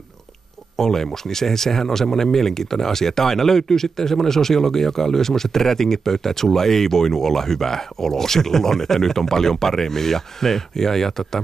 olemus, niin se, sehän on semmoinen mielenkiintoinen asia. Että aina löytyy sitten semmoinen sosiologi, joka lyö semmoiset rätingit pöytään, että sulla ei voinut olla hyvä olo silloin, että nyt on paljon paremmin. Ja, niin. ja, ja tota,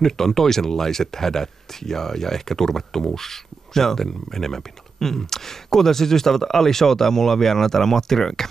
nyt on toisenlaiset hädät ja, ja ehkä turvattomuus Joo. sitten enemmän pinnalla. Mm. Kuuntelit siis ystävät Ali Showta ja mulla on vieraana täällä Matti Rönkä.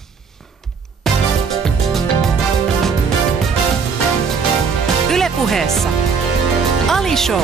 Ylepuheessa Ali Show.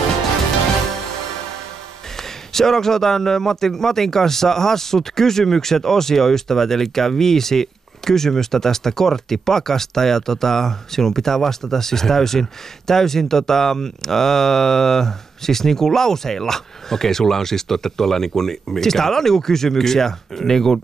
Seuraavaksi otan Matin, Matin kanssa hassut kysymykset osio ystävät, eli viisi kysymystä tästä korttipakasta ja tota, sinun pitää vastata siis täysin, täysin tota, öö, siis niin kuin lauseilla. Okei, sulla on siis tuota, tuolla niin kuin... Mikä... Siis täällä on niin kuin kysymyksiä. Ky- niin kuin,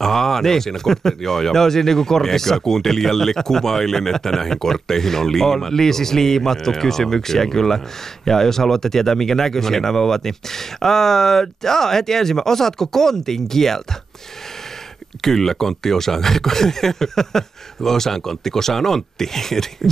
Aa, niin. ne on siinä, kortti, joo, joo. ne on siinä niinku kortissa. Eikö kuuntelijalle kuvailin, että näihin kortteihin on liimattu. On li, siis liimattu joo, kysymyksiä kyllä. kyllä. Ja jos haluatte tietää, minkä näköisiä no niin. nämä ovat, niin... Uh, heti ensimmäinen. Osaatko kontin kieltä? Kyllä, kontti osaan, osaan kontti, kosaan ontti.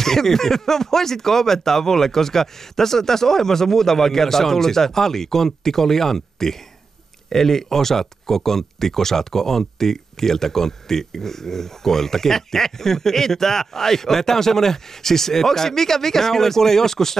Voisitko opettaa mulle, koska tässä, tässä ohjelmassa muutama kertaa no, tullut... Siis tämän... Ali, kontti, koli, antti. Eli osatko kontti, kosaatko ontti, kieltä kontti, koelta kentti. Mitä? Tämä on semmoinen, siis että mikä, mikä mä olen kuule joskus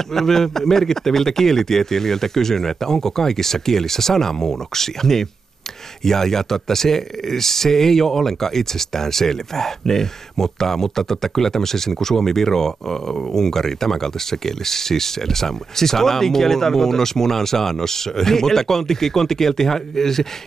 merkittäviltä kielitieteilijöiltä kysynyt, että onko kaikissa kielissä sananmuunnoksia. Niin. Ja, ja totta, se, se ei ole ollenkaan itsestään selvää. Niin. Mutta, mutta totta, kyllä tämmöisessä niin kuin Suomi, Viro, Unkari, tämän kaltaisessa kielissä, siis, eli san, siis sanan mu, muunnos, munan saannos. Niin, mutta eli... kontikieltihän,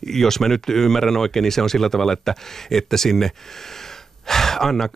jos mä nyt ymmärrän oikein, niin se on sillä tavalla, että, että sinne Anna,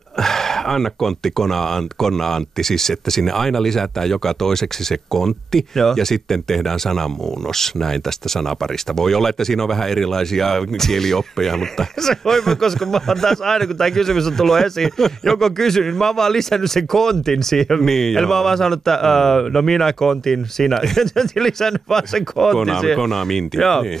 Anna Kontti, Kona, Konna Antti, siis että sinne aina lisätään joka toiseksi se kontti Joo. ja sitten tehdään sananmuunnos näin tästä sanaparista. Voi olla, että siinä on vähän erilaisia kielioppeja, mutta... se voi, koska mä oon tässä aina, kun tämä kysymys on tullut esiin, joko kysynyt, niin mä oon vaan lisännyt sen kontin siihen. Niin, Eli joo. mä oon vaan sanonut, että uh, no minä kontin, sinä. lisännyt vaan sen kontin kona, siihen. Kona minti. Joo. Niin.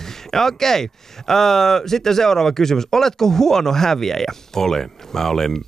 Okei. Okay. Uh, sitten seuraava kysymys. Oletko huono häviäjä? Olen. Mä olen,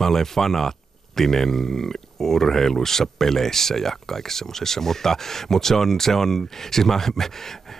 mä olen fanaattinen urheiluissa, peleissä ja kaikessa semmoisessa, mutta, mutta se, on, se on, siis mä,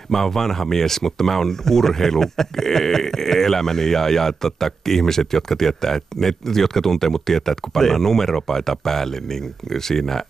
mä oon vanha mies, mutta mä oon urheilu elämäni ja, ja tota, ihmiset, jotka tietää, että ne, jotka tuntee mut tietää, että kun pannaan niin. numeropaita päälle, niin siinä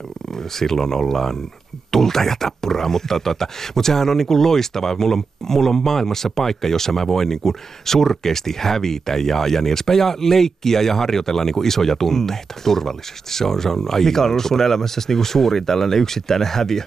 silloin ollaan tulta ja tappuraa, mutta, tota, mutta sehän on niin kuin loistavaa. Mulla on, mulla on maailmassa paikka, jossa mä voin niin kuin surkeasti hävitä ja, ja niin edespäin, ja leikkiä ja harjoitella niin kuin isoja tunteita mm. turvallisesti. Se on, se on aivan Mikä on ollut sun elämässäsi niin kuin suurin tällainen yksittäinen häviö?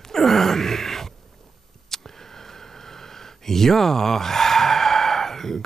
Jaa,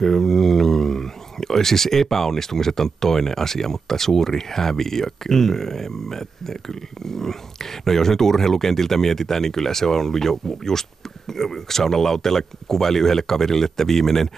mm, siis epäonnistumiset on toinen asia, mutta suuri häviö kyllä. Mm. En mä, kyllä. No jos nyt urheilukentiltä mietitään, niin kyllä se on ollut jo just saunalauteella kuvaili yhdelle kaverille, että viimeinen,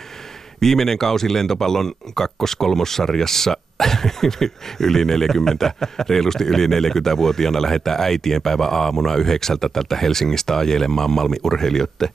viimeinen kausi lentopallon kakkos-kolmossarjassa yli 40, reilusti yli 40-vuotiaana lähdetään äitienpäivä aamuna yhdeksältä tältä Helsingistä ajelemaan Malmi urheilijoiden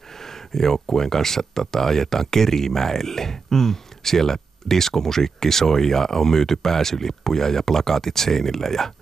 joukkueen kanssa tota, ajetaan Kerimäelle. Mm. Siellä diskomusiikki soi ja on myyty pääsylippuja ja plakaatit seinillä ja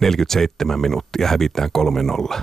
47 minuuttia hävitään 3-0.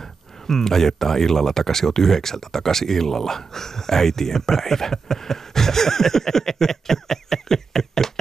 Mm. Ajetaan illalla takaisin, oot yhdeksältä takaisin illalla. Äitien päivä.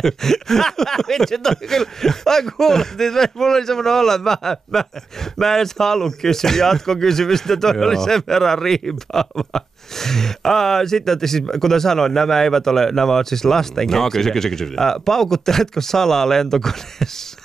Vitsi, toi kyllä, mä että mulla oli semmoinen olla, että mä, mä, mä en edes halua kysyä jatkokysymystä, toi oli sen verran riipaava. Uh, sitten siis, kuten sanoin, nämä eivät ole, nämä ovat siis lasten No kysy, kysy, kysy. Uh, paukutteletko salaa lentokoneessa?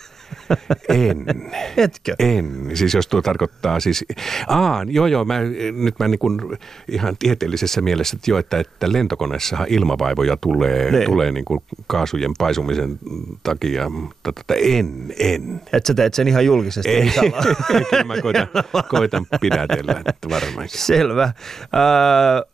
En. Etkö? En. Siis jos tuo tarkoittaa siis, aa, joo joo, mä, nyt mä niin kuin ihan tieteellisessä mielessä, että joo, että, että lentokoneessahan ilmavaivoja tulee, ne. tulee niin kuin kaasujen paisumisen takia, mutta tota, en, en. Et sä teet sen ihan julkisesti, ei. Kyllä mä koitan, koitan pidätellä, että varmaan. Selvä. Uh,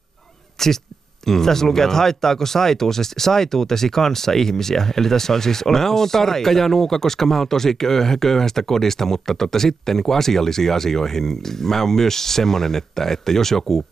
siis Mm, tässä lukee, no. että haittaako saituutesi, saituutesi kanssa ihmisiä. Eli tässä on siis Mä oon tarkka ja nuuka, koska mä oon tosi köyhästä kodista, mutta tota, sitten niin kuin asiallisiin asioihin mä oon myös semmoinen, että, että jos joku,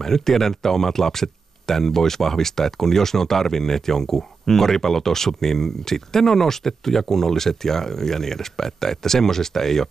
mä nyt tiedän, että omat lapset tämän voisi vahvistaa, että kun jos ne on tarvinneet jonkun mm. koripallotossut, niin sitten on ostettu ja kunnolliset ja, ja niin edespäin. Että, että semmoisesta ei ole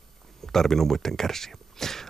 tarvinnut muiden kärsiä.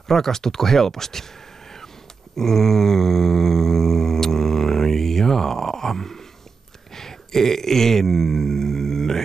Rakastutko helposti? Mm, jaa. E, en,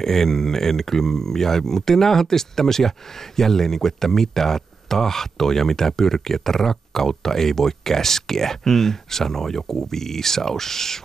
en, en kyllä, ja, mutta nämä on tietysti tämmöisiä jälleen, niin kuin, että mitä tahtoo ja mitä pyrkii, että rakkautta ei voi käskeä, mm. sanoo joku viisaus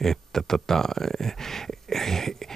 että tota,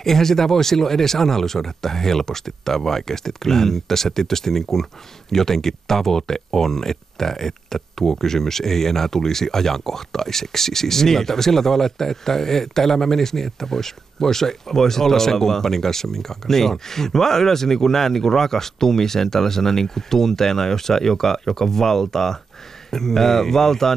eihän sitä voi silloin edes analysoida että helposti tai vaikeasti. Että kyllähän mm. tässä tietysti niin kuin jotenkin tavoite on, että, että tuo kysymys ei enää tulisi ajankohtaiseksi. Siis niin. sillä, sillä tavalla, että, että, että elämä menisi niin, että voisi vois vois olla sen kumppanin kanssa, minkä kanssa niin. on. No mä yleensä niin kuin näen niin kuin rakastumisen tällaisena niin kuin tunteena, jossa, joka, joka valtaa – niin. valtaa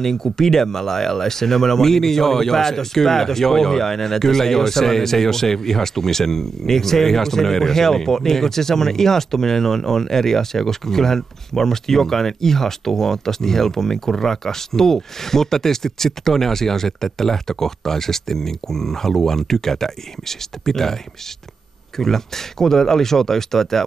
niin kuin pidemmällä ajalla. Se niin, niin, niin, niin, joo, niin päätös, se, kyllä, päätöspohjainen. Joo, kyllä se joo, se, se, se ei ole se ihastumisen niin, se, ihastuminen se, on eri helppo, asia. Niin, niin, niin, se semmoinen niin. ihastuminen on, on eri asia, koska mm. kyllähän varmasti mm. jokainen ihastuu huomattavasti mm. helpommin kuin rakastuu. Mm. Mutta tietysti sitten toinen asia on se, että, että lähtökohtaisesti niin kuin haluan tykätä ihmisistä, pitää mm. ihmisistä. Kyllä. Kuuntelet Ali Showta ystävät ja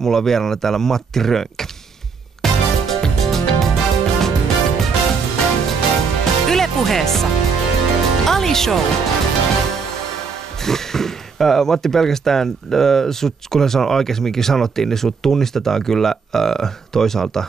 mulla on vieraana täällä Matti Rönkä. Puheessa. Ali Show. Matti, pelkästään, sut, kuten aikaisemminkin sanottiin, niin sut tunnistetaan kyllä toisaalta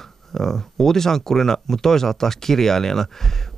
uutisankkurina, mutta toisaalta taas kirjailijana.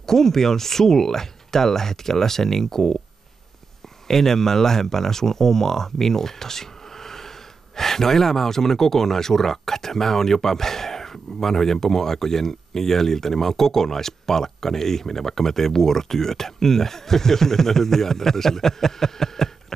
Kumpi on sulle tällä hetkellä se niin kuin enemmän lähempänä sun omaa minuuttasi? No elämä on semmoinen kokonaisurakka. Mä oon jopa vanhojen pomoaikojen jäljiltä, niin mä oon kokonaispalkkainen ihminen, vaikka mä teen vuorotyötä. Mm. Jos mennään nyt ihan tällaiselle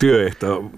työehto.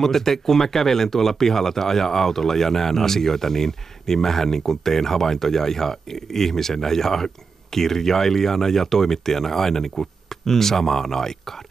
Mutta te, kun mä kävelen tuolla pihalla tai ajan autolla ja näen mm. asioita, niin, niin mähän niin kun teen havaintoja ihan ihmisenä ja kirjailijana ja toimittajana aina niin kuin mm. samaan aikaan.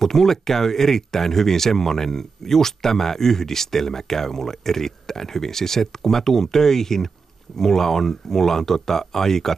Mutta mulle käy erittäin hyvin semmoinen, just tämä yhdistelmä käy mulle erittäin hyvin. Siis että kun mä tuun töihin – mulla on, mulla on tota aika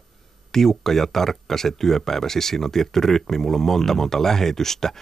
tiukka ja tarkka se työpäivä, siis siinä on tietty rytmi, mulla on monta mm. monta lähetystä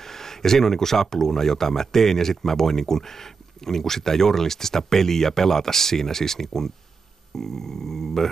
ja siinä on niin kuin sapluuna, jota mä teen ja sitten mä voin niin kuin, niin kuin sitä journalistista peliä pelata siinä siis niin kuin, mm,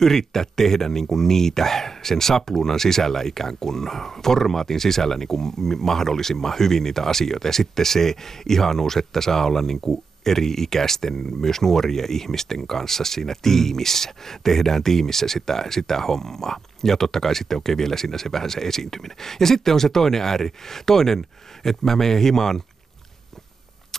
yrittää tehdä niin kuin niitä sen sapluunan sisällä ikään kuin formaatin sisällä niin kuin mahdollisimman hyvin niitä asioita ja sitten se ihanuus, että saa olla niin kuin eri-ikäisten, myös nuorien ihmisten kanssa siinä tiimissä. Mm. Tehdään tiimissä sitä, sitä hommaa. Ja totta kai sitten oikein vielä siinä se vähän se esiintyminen. Ja sitten on se toinen ääri. Toinen, että mä menen himaan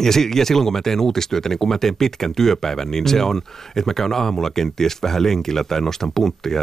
ja, ja silloin kun mä teen uutistyötä, niin kun mä teen pitkän työpäivän, niin mm. se on, että mä käyn aamulla kenties vähän lenkillä tai nostan punttia,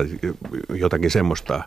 jotakin semmoista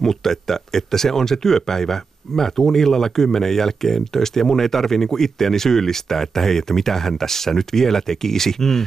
mutta että, että se on se työpäivä. Mä tuun illalla kymmenen jälkeen töistä ja mun ei tarvi niin itseäni syyllistää, että hei, että mitä hän tässä nyt vielä tekisi. Mm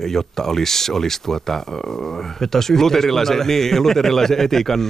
jotta olisi, olisi tuota, luterilaisen, niin, luterilaisen etiikan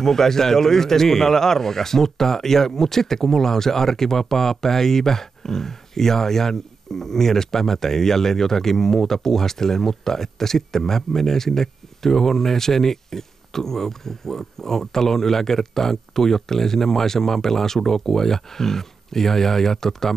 mukaisesti täytyy, ollut yhteiskunnalle niin. arvokas. Mutta, ja, mutta sitten kun mulla on se arkivapaa päivä mm. ja, ja niin edespäin, mä tein jälleen jotakin muuta puuhastelen, mutta että sitten mä menen sinne työhuoneeseeni talon yläkertaan, tuijottelen sinne maisemaan, pelaan sudokua ja, mm. ja, ja, ja tota,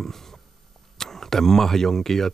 tai mahjonkin ja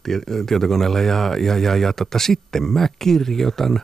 tietokoneella ja, ja, ja, ja tota, sitten mä kirjoitan.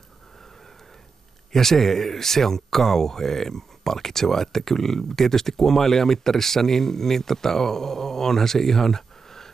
Ja se, se on kauhean palkitsevaa, että kyllä tietysti kun on mittarissa, niin, niin tota, onhan se ihan,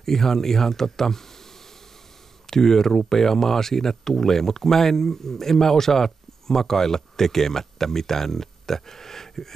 ihan, ihan tota, työrupeamaa siinä tulee, mutta kun mä en, en mä osaa makailla tekemättä mitään, että,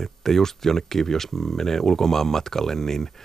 että just jonnekin, jos menee ulkomaan matkalle, niin –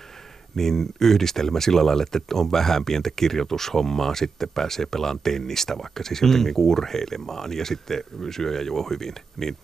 niin yhdistelmä sillä lailla, että on vähän pientä kirjoitushommaa, sitten pääsee pelaamaan tennistä vaikka, siis jotenkin mm. niin urheilemaan ja sitten syö ja juo hyvin, niin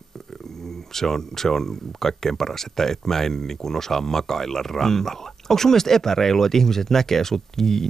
mm, se on, se on kaikkein paras, että et mä en niin kuin osaa makailla rannalla. Mm. Onko sun mielestä epäreilu, että ihmiset näkee sut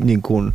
niin kuin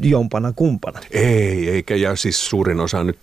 jompana kumpana? Ei, eikä ja siis suurin osa nyt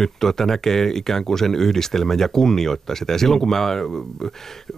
nyt tuota näkee ikään kuin sen yhdistelmän ja kunnioittaa sitä. Ja silloin mm. kun mä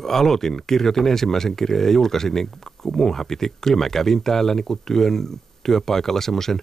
aloitin, kirjoitin ensimmäisen kirjan ja julkaisin, niin munhan piti, kyllä mä kävin täällä niin kuin työn, työpaikalla semmoisen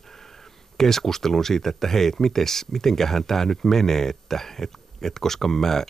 keskustelun siitä, että hei, että mites, mitenköhän tämä nyt menee, että et, et koska mä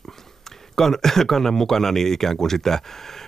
kan, kannan niin ikään kuin sitä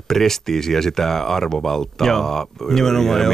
prestiisiä, sitä arvovaltaa, joo,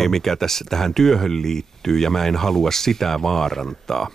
ja, mikä tässä, tähän työhön liittyy, ja mä en halua sitä vaarantaa.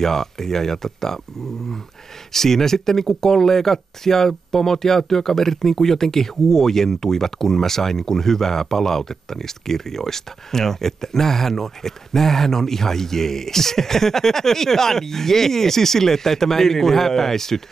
Ja, ja, ja tota, mm, siinä sitten niin kuin kollegat ja pomot ja työkaverit niin kuin jotenkin huojentuivat, kun mä sain niin kuin hyvää palautetta niistä kirjoista. Joo. Että näähän on, että näähän on ihan jees. ihan jees. niin, siis silleen, että, että mä en niin, niin, niin häpäissyt.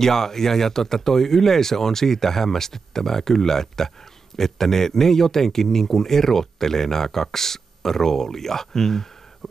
Ja, ja, ja tota, toi yleisö on siitä hämmästyttävää kyllä, että, että ne, ne jotenkin niin kuin erottelee nämä kaksi roolia. Mm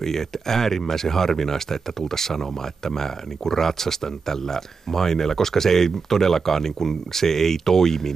että äärimmäisen harvinaista, että tultaisiin sanomaan, että mä niin kuin ratsastan tällä maineella, koska se ei todellakaan niin kuin, se ei toimi,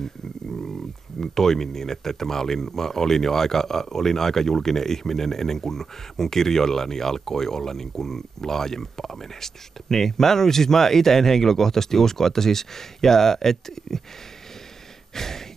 toimi niin, että, että mä, olin, mä olin jo aika, olin aika julkinen ihminen ennen kuin mun kirjoillani alkoi olla niin kuin laajempaa menestystä. Niin, mä, siis mä itse en henkilökohtaisesti usko, että siis, ja, että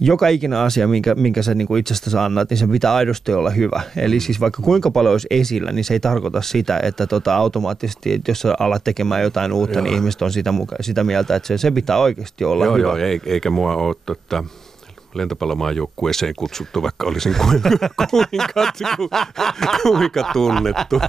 joka ikinä asia, minkä, minkä sä niin itsestäsi annat, niin se pitää aidosti olla hyvä. Eli siis vaikka kuinka paljon olisi esillä, niin se ei tarkoita sitä, että tota automaattisesti, että jos sä alat tekemään jotain uutta, niin joo. niin ihmiset on sitä, muka, sitä mieltä, että se, se pitää oikeasti olla joo, hyvä. Joo, eikä mua ole tota, lentopallomaajoukkueeseen kutsuttu, vaikka olisin kuinka, kuinka, kuinka tunnettu.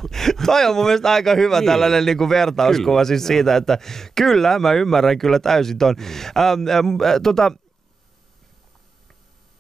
Toi on mun mielestä aika hyvä niin. tällainen niin kuin vertauskuva kyllä, siis siitä, että kyllä, mä ymmärrän kyllä täysin ton. Mm. Ähm, ähm, tota,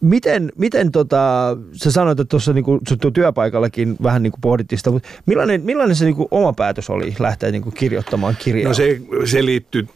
Miten, miten tota, sä sanoit, että tuossa niinku, työpaikallakin vähän niinku pohdittiin sitä, mutta millainen, millainen se niinku oma päätös oli lähteä niinku kirjoittamaan kirjaa? No se, se liittyy,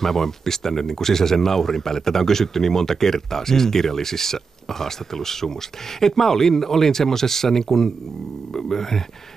mä voin pistää nyt niinku sisäisen naurin päälle. Tätä on kysytty niin monta kertaa siis mm. kirjallisissa haastattelussa sumussa. Et mä olin, olin semmoisessa niin kuin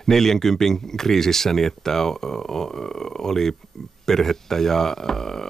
40 kriisissäni, että oli perhettä ja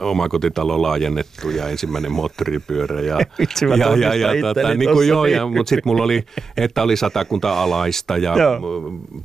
omakotitalo laajennettu ja ensimmäinen moottoripyörä. Ja, Vitsi, ja, ja, ja, tota, niin kuin joo, ja, mutta sitten mulla oli, että oli satakunta alaista ja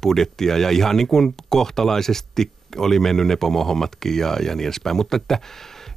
budjettia ja ihan niin kuin kohtalaisesti oli mennyt ne pomohommatkin ja, ja niin edespäin. Mutta että,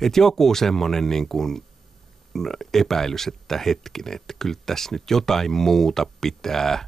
että joku semmoinen niin kuin epäilys, että hetkinen, että kyllä tässä nyt jotain muuta pitää,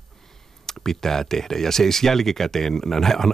pitää tehdä. Ja se siis jälkikäteen,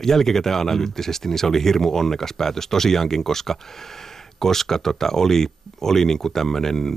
jälkikäteen analyyttisesti, niin se oli hirmu onnekas päätös tosiaankin, koska koska tota, oli, oli niin kuin tämmöinen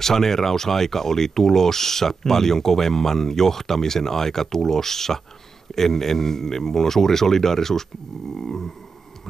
saneerausaika oli tulossa, mm. paljon kovemman johtamisen aika tulossa. En, en, mulla on suuri solidaarisuus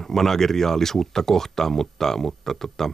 manageriaalisuutta kohtaan, mutta, mutta tota,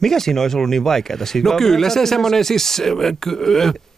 mikä siinä olisi ollut niin vaikeaa? Siis no kyllä se semmoinen siis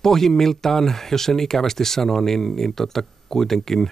pohjimmiltaan, jos sen ikävästi sanoo, niin, niin tota, kuitenkin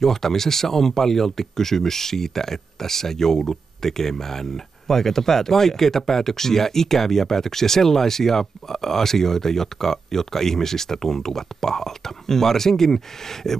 johtamisessa on paljolti kysymys siitä, että sä joudut tekemään – Vaikeita päätöksiä. Vaikeita päätöksiä, mm. ikäviä päätöksiä, sellaisia asioita, jotka, jotka ihmisistä tuntuvat pahalta. Mm. Varsinkin,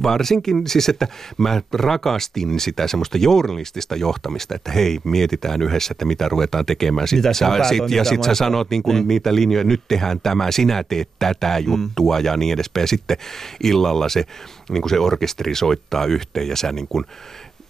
varsinkin siis, että mä rakastin sitä semmoista journalistista johtamista, että hei, mietitään yhdessä, että mitä ruvetaan tekemään. Sit Mitä sä, sä sit, ja sitten sä sanot niin kuin Niin. niitä linjoja, nyt tehdään tämä, sinä teet tätä juttua mm. ja niin edespäin. Ja sitten illalla se, niin kuin se orkesteri soittaa yhteen ja sä niin kuin,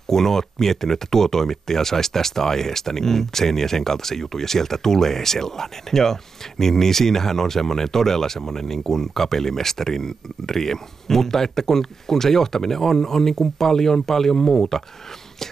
kun oot miettinyt, että tuo toimittaja saisi tästä aiheesta niin kuin mm. sen ja sen kaltaisen jutun ja sieltä tulee sellainen. Joo. Niin, niin siinähän on semmoinen todella semmoinen niin kuin kapellimestarin riemu. Mm. Mutta että kun, kun se johtaminen on, on niin kuin paljon paljon muuta.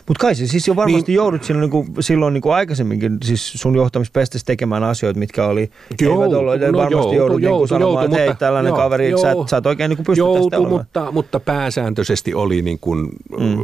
Mutta kai se siis jo varmasti Niin. joudut silloin, niin kuin, silloin niin kuin aikaisemminkin siis sun johtamispestessä tekemään asioita, mitkä oli, Joutu, eivät ollut, no varmasti joutu, joudut niin kuin joutu, sanomaan, joutu, että hei, tällainen joo, kaveri, että sä, et- joo. sä et oikein niin kuin pysty tästä Joutu, olemaan. mutta, mutta pääsääntöisesti oli niin kuin, mm.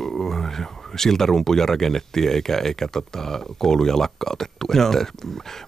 Siltarumpuja rakennettiin eikä, eikä tota, kouluja lakkautettu. Joo. Että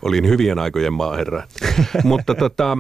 olin hyvien aikojen maaherra. mutta tota,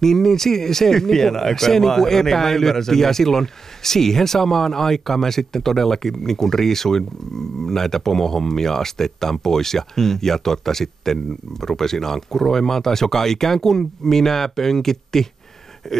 niin, niin se, se, niin aikojen se niin kuin maaherra, niin mä ymmärrän epäilytti sen, ja niin. silloin siihen samaan aikaan mä sitten todellakin niin kuin riisuin näitä pomohommia asteittain pois ja, mm. ja tota, sitten rupesin ankkuroimaan taas, joka ikään kuin minä pönkitti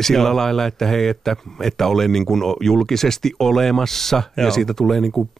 sillä Joo. lailla, että hei, että, että olen niin kuin julkisesti olemassa Joo. ja siitä tulee niin kuin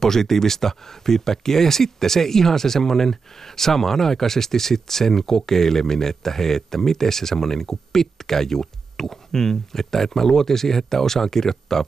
positiivista feedbackia. Ja sitten se ihan se semmoinen samanaikaisesti sitten sen kokeileminen, että hei, että miten se semmoinen niin kuin pitkä juttu. Mm. Että, että mä luotin siihen, että osaan kirjoittaa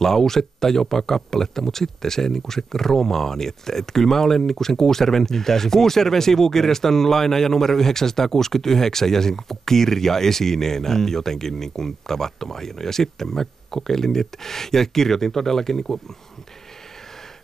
lausetta, jopa kappaletta, mutta sitten se, niin kuin se romaani. Että, että kyllä mä olen niin kuin sen Kuuserven, Niin Kuuserven sivukirjaston laina ja numero 969 ja sen kirja esineenä mm. jotenkin niin kuin tavattoman hieno. Ja sitten mä kokeilin, että, ja kirjoitin todellakin niin kuin,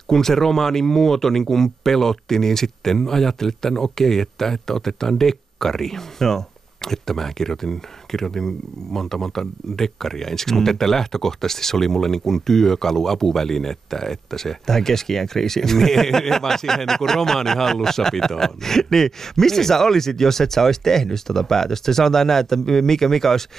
kun se romaanin muoto niin kuin pelotti, niin sitten ajattelin, että no okei, että, että otetaan dekkari. Joo. Että mä kirjoitin, kirjoitin monta monta dekkaria ensiksi, mm. mutta että lähtökohtaisesti se oli mulle niin kuin työkalu, apuväline, että, että se Tähän keski kriisiin. niin, vaan siihen niin kuin romaanin hallussapitoon. niin. Missä sä olisit, jos et sä olisi tehnyt tota päätöstä? Se sanotaan näin, että mikä, mikä olisi,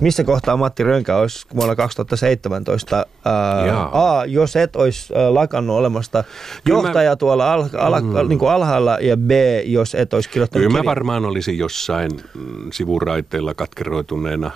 missä kohtaa Matti Rönkä olisi vuonna 2017, ää, Jaa. A, jos et olisi lakannut olemasta Kyllä johtaja mä- tuolla al, al, mm. niin kuin alhaalla, ja B, jos et olisi kirjoittanut Kyllä mä kirjaa. varmaan olisin jossain mm, sivuraiteilla katkeroituneena.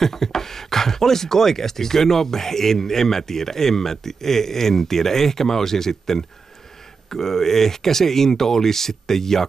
Olisitko oikeasti? Kyllä, No en, en mä tiedä, en, mä, e- en tiedä. Ehkä mä olisin sitten, ehkä se into olisi sitten ja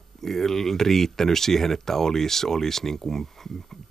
riittänyt siihen, että olisi, olisi niin kuin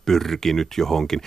pyrkinyt johonkin.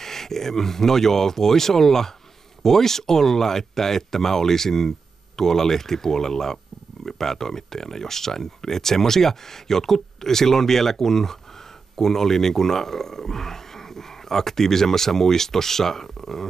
No joo, voisi olla, vois olla että, että mä olisin tuolla lehtipuolella päätoimittajana jossain. Että semmoisia, jotkut silloin vielä kun, kun oli niin kuin aktiivisemmassa muistossa,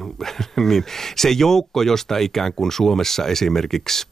niin se joukko, josta ikään kuin Suomessa esimerkiksi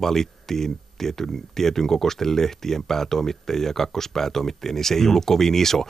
valittiin tietyn, tietyn kokoisten lehtien päätoimittajia ja kakkospäätoimittajia, niin se ei ollut kovin iso.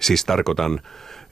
Siis tarkoitan,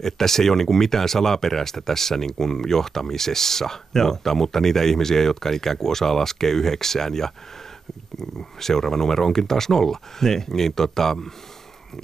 että tässä ei ole niin kuin mitään salaperäistä tässä niin kuin johtamisessa, Joo. mutta, mutta niitä ihmisiä, jotka ikään kuin osaa laskea yhdeksään ja seuraava numero onkin taas nolla. Niin. niin tota,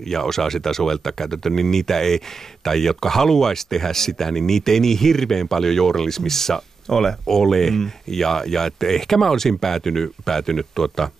ja osaa sitä soveltaa käytäntöön, niin niitä ei, tai jotka haluaisi tehdä sitä, niin niitä ei niin hirveän paljon journalismissa Ole. ole. Mm. Ja, ja että ehkä mä olisin päätynyt, päätynyt tuota,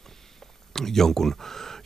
jonkun,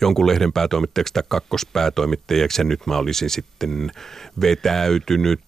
jonkun lehden päätoimittajaksi tai kakkospäätoimittajaksi, ja nyt mä olisin sitten vetäytynyt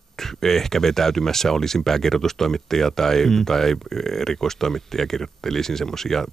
ehkä vetäytymässä olisin pääkirjoitustoimittaja tai, mm. tai erikoistoimittaja, kirjoittelisin semmoisia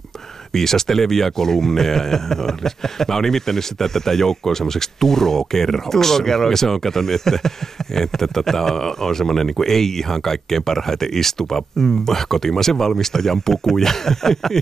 viisastelevia kolumneja. Ja, mä oon nimittänyt sitä tätä joukkoa semmoiseksi turokerhoksi. Turokerhoksi. Ja se on, katon, että, että tota, on semmoinen niin kuin ei ihan kaikkein parhaiten istuva mm. kotimaisen valmistajan puku ja,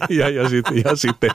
ja, ja, sit, ja sitten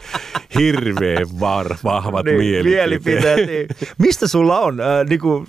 hirveän var, vahvat Niin, mielipiteet. mielipiteet niin. Mistä sulla on? Äh, niin kuin,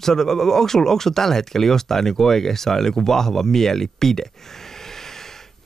onko, sulla, onko sulla tällä hetkellä jostain niin kuin oikeastaan niin kuin vahva mielipide?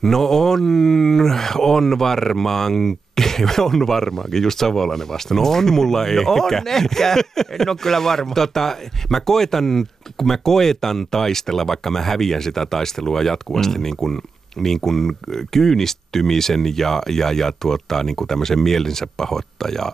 No on, on varmaan, on varmaankin, just savolainen vasta. No on mulla ehkä. No on ehkä, en ole kyllä varma. Tota, mä koetan, kun mä koetan taistella, vaikka mä häviän sitä taistelua jatkuvasti mm. niin kuin, niin kuin kyynistymisen ja, ja, ja tuota, niin kuin tämmöisen mielensä pahoittaja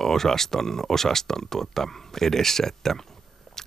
osaston, osaston tuota edessä, että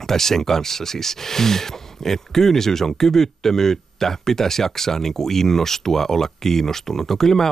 Tai sen kanssa siis. Mm. Et kyynisyys on kyvyttömyyttä, pitäisi jaksaa niin kuin innostua, olla kiinnostunut. No kyllä mä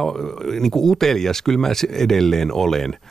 niin kuin utelias, kyllä mä edelleen olen –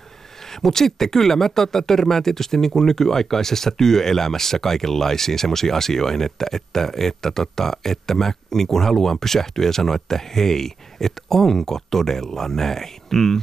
mutta sitten kyllä mä tota, törmään tietysti niin kuin nykyaikaisessa työelämässä kaikenlaisiin semmoisiin asioihin, että, että, että, tota, että mä niin kuin haluan pysähtyä ja sanoa, että hei, että onko todella näin. Mm.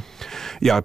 Ja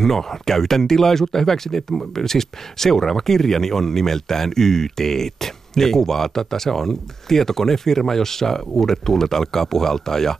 no, käytän tilaisuutta hyväksi, että siis seuraava kirjani on nimeltään YT. Ja niin. kuvaa tätä. Se on tietokonefirma, jossa uudet tuulet alkaa puhaltaa ja,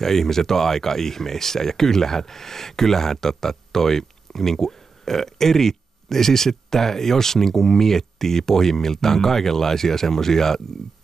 ja ihmiset on aika ihmeissä. Ja kyllähän, kyllähän tota toi niin kuin, eri Siis, että jos niin kuin miettii pohjimmiltaan mm. kaikenlaisia semmoisia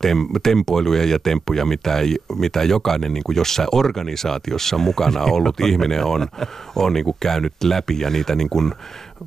tem, tempoiluja ja temppuja, mitä, mitä jokainen niin kuin jossain organisaatiossa mukana ollut ihminen on, on niin kuin käynyt läpi ja niitä niin kuin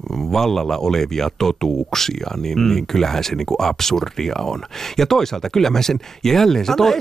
vallalla olevia totuuksia, niin, mm. niin kyllähän se niin kuin absurdia on. Ja toisaalta kyllä mä sen, ja jälleen se, to,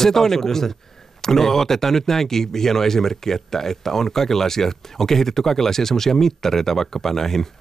se toinen, kun, No niin. otetaan nyt näinkin hieno esimerkki, että, että on kaikenlaisia, on kehitetty kaikenlaisia semmoisia mittareita vaikkapa näihin –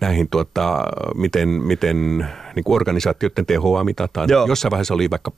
näihin, tuota, miten, miten niin kuin organisaatioiden tehoa mitataan. Joo. Jossain vaiheessa oli vaikka,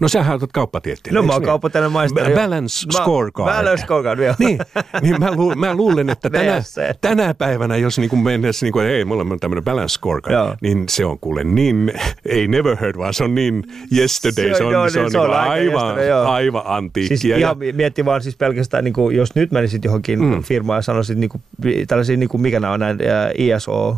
no sähän olet kauppatieteellinen. No mä oon kauppatieteellinen maisteri. Balance mä, scorecard. Balance scorecard, joo. Niin, niin mä, lu, mä luulen, että tänä, tänä päivänä, jos niin kuin mennessä, niin kuin, hei, mulla on tämmöinen balance scorecard, joo. niin se on kuule niin, ei never heard, vaan se on niin yesterday, se on, se on, joo, se on, se on niin aivan, aivan antiikkia. Siis ihan mietti vaan siis pelkästään, niin kuin, jos nyt menisit johonkin mm. firmaan ja sanoisit niin kuin, tällaisia, niin kuin, mikä nämä on näin ISO,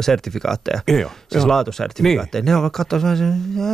sertifikaatteja, Joo, siis jo. laatusertifikaatteja. Niin. Ne ovat katsoa,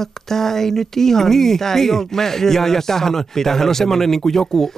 että tämä ei nyt ihan, niin, tämä niin. ei ole, me, ja, ja tämähän on, tämähän on semmoinen niin kuin joku,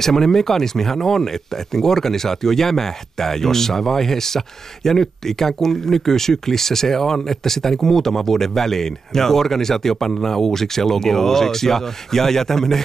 semmoinen mekanismihan on, että, että niin kuin organisaatio jämähtää mm. jossain mm. vaiheessa. Ja nyt ikään kuin nykysyklissä se on, että sitä niin kuin muutaman vuoden välein niin kuin organisaatio pannaan uusiksi ja logo Joo, uusiksi. Ja, ja, ja tämmöinen,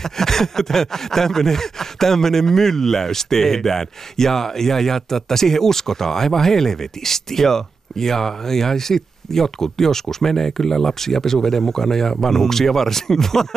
tämmöinen, tämmöinen mylläys tehdään. Niin. Ja, ja, ja tota, siihen uskotaan aivan helvetisti. Joo. Ja, ja sitten jotkut joskus menee kyllä lapsia pesuveden mukana ja vanhuksia mm. varsinkin.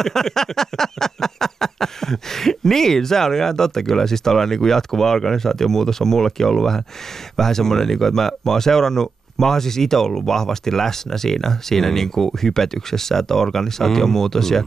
niin, se on ihan totta kyllä. Siis tällainen niin jatkuva organisaatiomuutos on mullekin ollut vähän, vähän semmoinen, niin kuin, että mä, mä oon seurannut mä oon siis itse ollut vahvasti läsnä siinä, siinä mm. niin kuin hypetyksessä, että organisaation mm, muutos. Mm. Ja,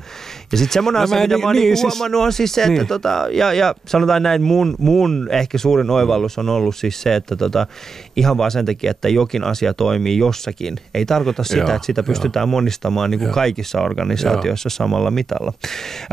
ja sitten semmoinen no, asia, mitä niin, mä oon niin, niin, siis, huomannut, on siis se, että niin. tota, ja, ja sanotaan näin, mun, mun ehkä suurin oivallus on ollut siis se, että tota, ihan vaan sen takia, että jokin asia toimii jossakin, ei tarkoita sitä, Joo, että sitä pystytään jo. monistamaan niin kuin kaikissa organisaatioissa jo. samalla mitalla.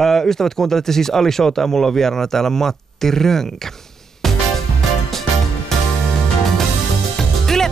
Äh, ystävät, kuuntelette siis Ali Showta ja mulla on vieraana täällä Matti Rönkä.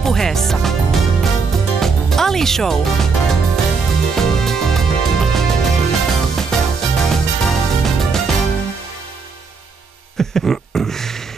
Ylepuheessa Ali Show.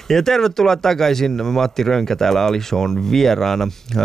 Ja tervetuloa takaisin. Matti Rönkä täällä Ali Shown vieraana. Öö,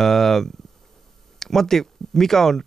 Matti, mikä on,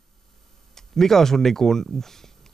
mikä on sun niinku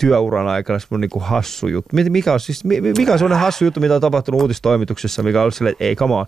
työuran aikana semmoinen niinku hassu juttu? Mikä on, siis, mikä on semmoinen hassu juttu, mitä on tapahtunut uutistoimituksessa, mikä on silleen, että ei, come on.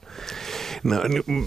No,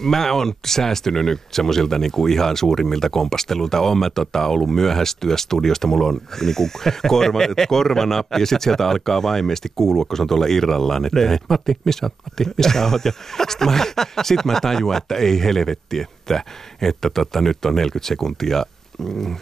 mä oon säästynyt nyt semmoisilta niinku ihan suurimmilta kompastelulta. Oon mä tota, ollut myöhästyä studiosta, mulla on niinku korva, korvanappi ja sitten sieltä alkaa vaimeesti kuulua, kun se on tuolla irrallaan, että hei, Matti, missä oot? Matti, missä oot? Ja sitten mä, sit mä tajuan, että ei helvetti, että, että tota, nyt on 40 sekuntia mm,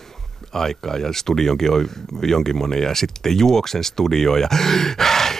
aikaa ja studionkin on jonkinmoinen ja sitten juoksen studioon ja,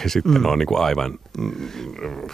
ja sitten mm. on niin kuin aivan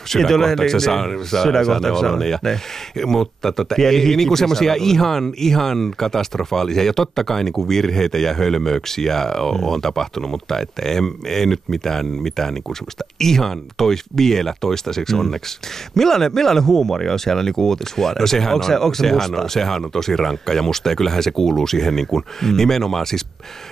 sydänkohtauksen saa, saa, saa ne ja, ne. Mutta tota, ei, niin kuin semmoisia ihan, ihan katastrofaalisia ja totta kai niin kuin virheitä ja hölmöyksiä on, mm. on tapahtunut, mutta että ei, ei nyt mitään, mitään niin kuin semmoista ihan tois, vielä toistaiseksi mm. onneksi. Millainen, millainen huumori on siellä niin kuin uutishuoneessa? No sehän, onko on, se, onko se sehän, on, sehän on tosi rankka ja musta ja kyllähän se kuuluu siihen niin kuin, mm nimenomaan siis,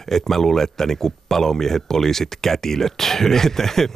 että mä luulen, että niin kuin palomiehet, poliisit, kätilöt,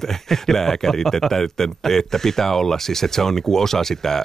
lääkärit, että, että, että, pitää olla siis, että se on niin kuin osa sitä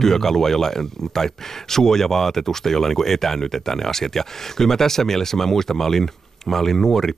työkalua, jolla, tai suojavaatetusta, jolla niin kuin etännytetään ne asiat. Ja kyllä mä tässä mielessä mä muistan, mä olin, mä olin nuori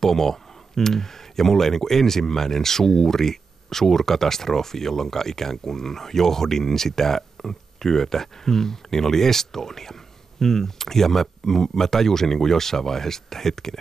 pomo, mm. ja mulle ei niin kuin ensimmäinen suuri suurkatastrofi, jolloin ikään kuin johdin sitä työtä, mm. niin oli Estonia. Mm. Ja mä, mä tajusin niin kuin jossain vaiheessa, että hetken,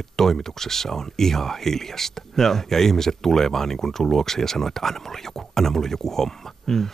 että, toimituksessa on ihan hiljasta. Joo. Ja ihmiset tulee vaan niin kuin sun luokse ja sanoo, että anna mulle joku, anna mulle joku homma. Mm.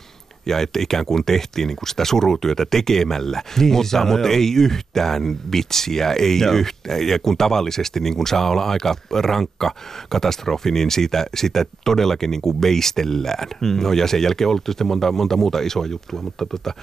ja että ikään kuin tehtiin niin kuin sitä surutyötä tekemällä, Niin, mutta, on mutta joo. ei yhtään vitsiä, ei Joo. yhtään. Ja kun tavallisesti niin kuin saa olla aika rankka katastrofi, niin siitä, sitä todellakin niin kuin veistellään. Mm. No ja sen jälkeen on ollut tietysti monta, monta muuta isoa juttua, mutta, tota,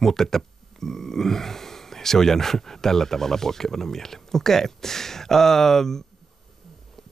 mutta että mm, se on jäänyt tällä tavalla poikkeavana mieleen. Okei. Okay.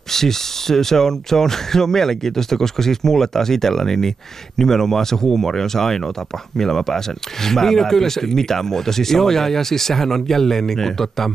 siis se- on, se, on, se on mielenkiintoista, koska siis mulle taas itselläni niin nimenomaan se huumori on se ainoa tapa, millä mä pääsen. Siis mä, Niin, no mä en kyllä se- mitään muuta. Siis Joo, ja, ja siis sehän on jälleen niin kuin Niin. tota,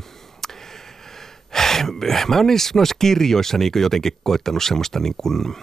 Mä oon niissä, noissa kirjoissa niin jotenkin koittanut semmoista, niin kuin,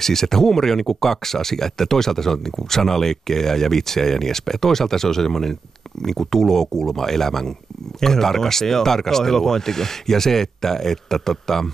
siis että huumori on niin kuin kaksi asiaa, että toisaalta se on niin kuin sanaleikkejä ja vitsejä ja niin edespäin. Ja toisaalta se on semmoinen niin kuin tulokulma elämän tarkast, joo. Hyvä pointti. Ja se, että, että tota,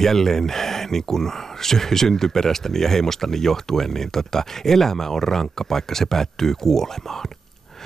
jälleen niin kuin sy- syntyperästäni ja heimostani johtuen, niin tota, elämä on rankka paikka, se päättyy kuolemaan.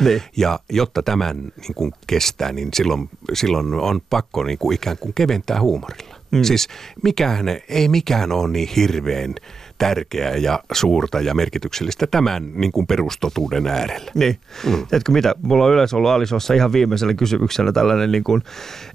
Niin. Ja jotta tämän niin kuin kestää, niin silloin, silloin on pakko niin kuin ikään kuin keventää huumorilla. Mm. Siis mikään, ei mikään ole niin hirveän tärkeää ja suurta ja merkityksellistä tämän niin kuin perustotuuden äärellä. Niin. Mm. Tiedätkö mitä? Mulla on yleensä ollut Alisossa ihan viimeisellä kysymyksellä tällainen, niin kuin,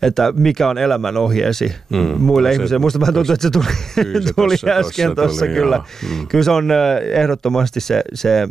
että mikä on elämän ohjeesi mm. muille No se- ihmisille. Musta vähän tuntuu, että se tuli, Kyllä se tuli tossa- äsken tuossa kyllä. joo. Mm. Kyllä se on äh, ehdottomasti se, se,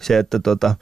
se että tota,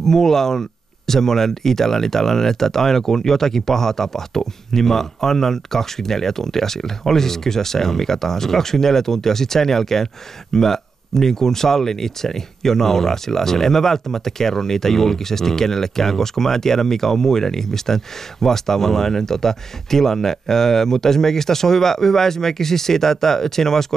mulla on semmoinen itselläni tällainen, että, että aina kun jotakin pahaa tapahtuu, niin mä mm. annan 24 tuntia sille. Oli siis kyseessä ihan mikä tahansa. 24 tuntia. Sitten sen jälkeen mä niin kuin sallin itseni jo nauraa mm. sillä asialla. En mä välttämättä kerro niitä julkisesti kenellekään, koska mä en tiedä mikä on muiden ihmisten vastaavanlainen tota, tilanne. Ö, mutta esimerkiksi tässä on hyvä, hyvä esimerkki siis siitä, että, että siinä vaiheessa kun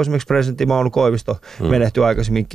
esimerkiksi presidentti Mauno Koivisto menehtyi aikaisemmin,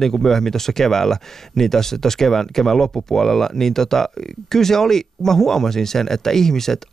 niin kuin myöhemmin tuossa keväällä, niin tuossa kevään, kevään loppupuolella, niin tota, kyllä se oli, mä huomasin sen, että ihmiset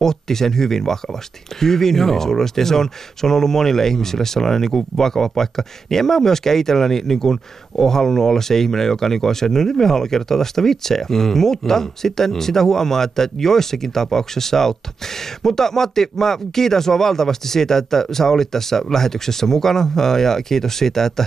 otti sen hyvin vakavasti. Hyvin, Joo, hyvin suuresti. Ja se on, se on ollut monille ihmisille sellainen niin kuin vakava paikka. Niin en mä myöskään itselläni niin kuin, ole halunnut olla se ihminen, joka niin kuin, olisi, että no nyt me haluan kertoa tästä vitsejä. Mm, Mutta mm, sitten mm. sitä huomaa, että joissakin tapauksissa auttaa. Mutta Matti, mä kiitän sua valtavasti siitä, että sä olit tässä lähetyksessä mukana. Ja kiitos siitä, että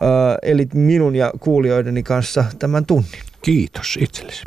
ää, elit minun ja kuulijoideni kanssa tämän tunnin. Kiitos itsellesi.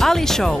Ali Show.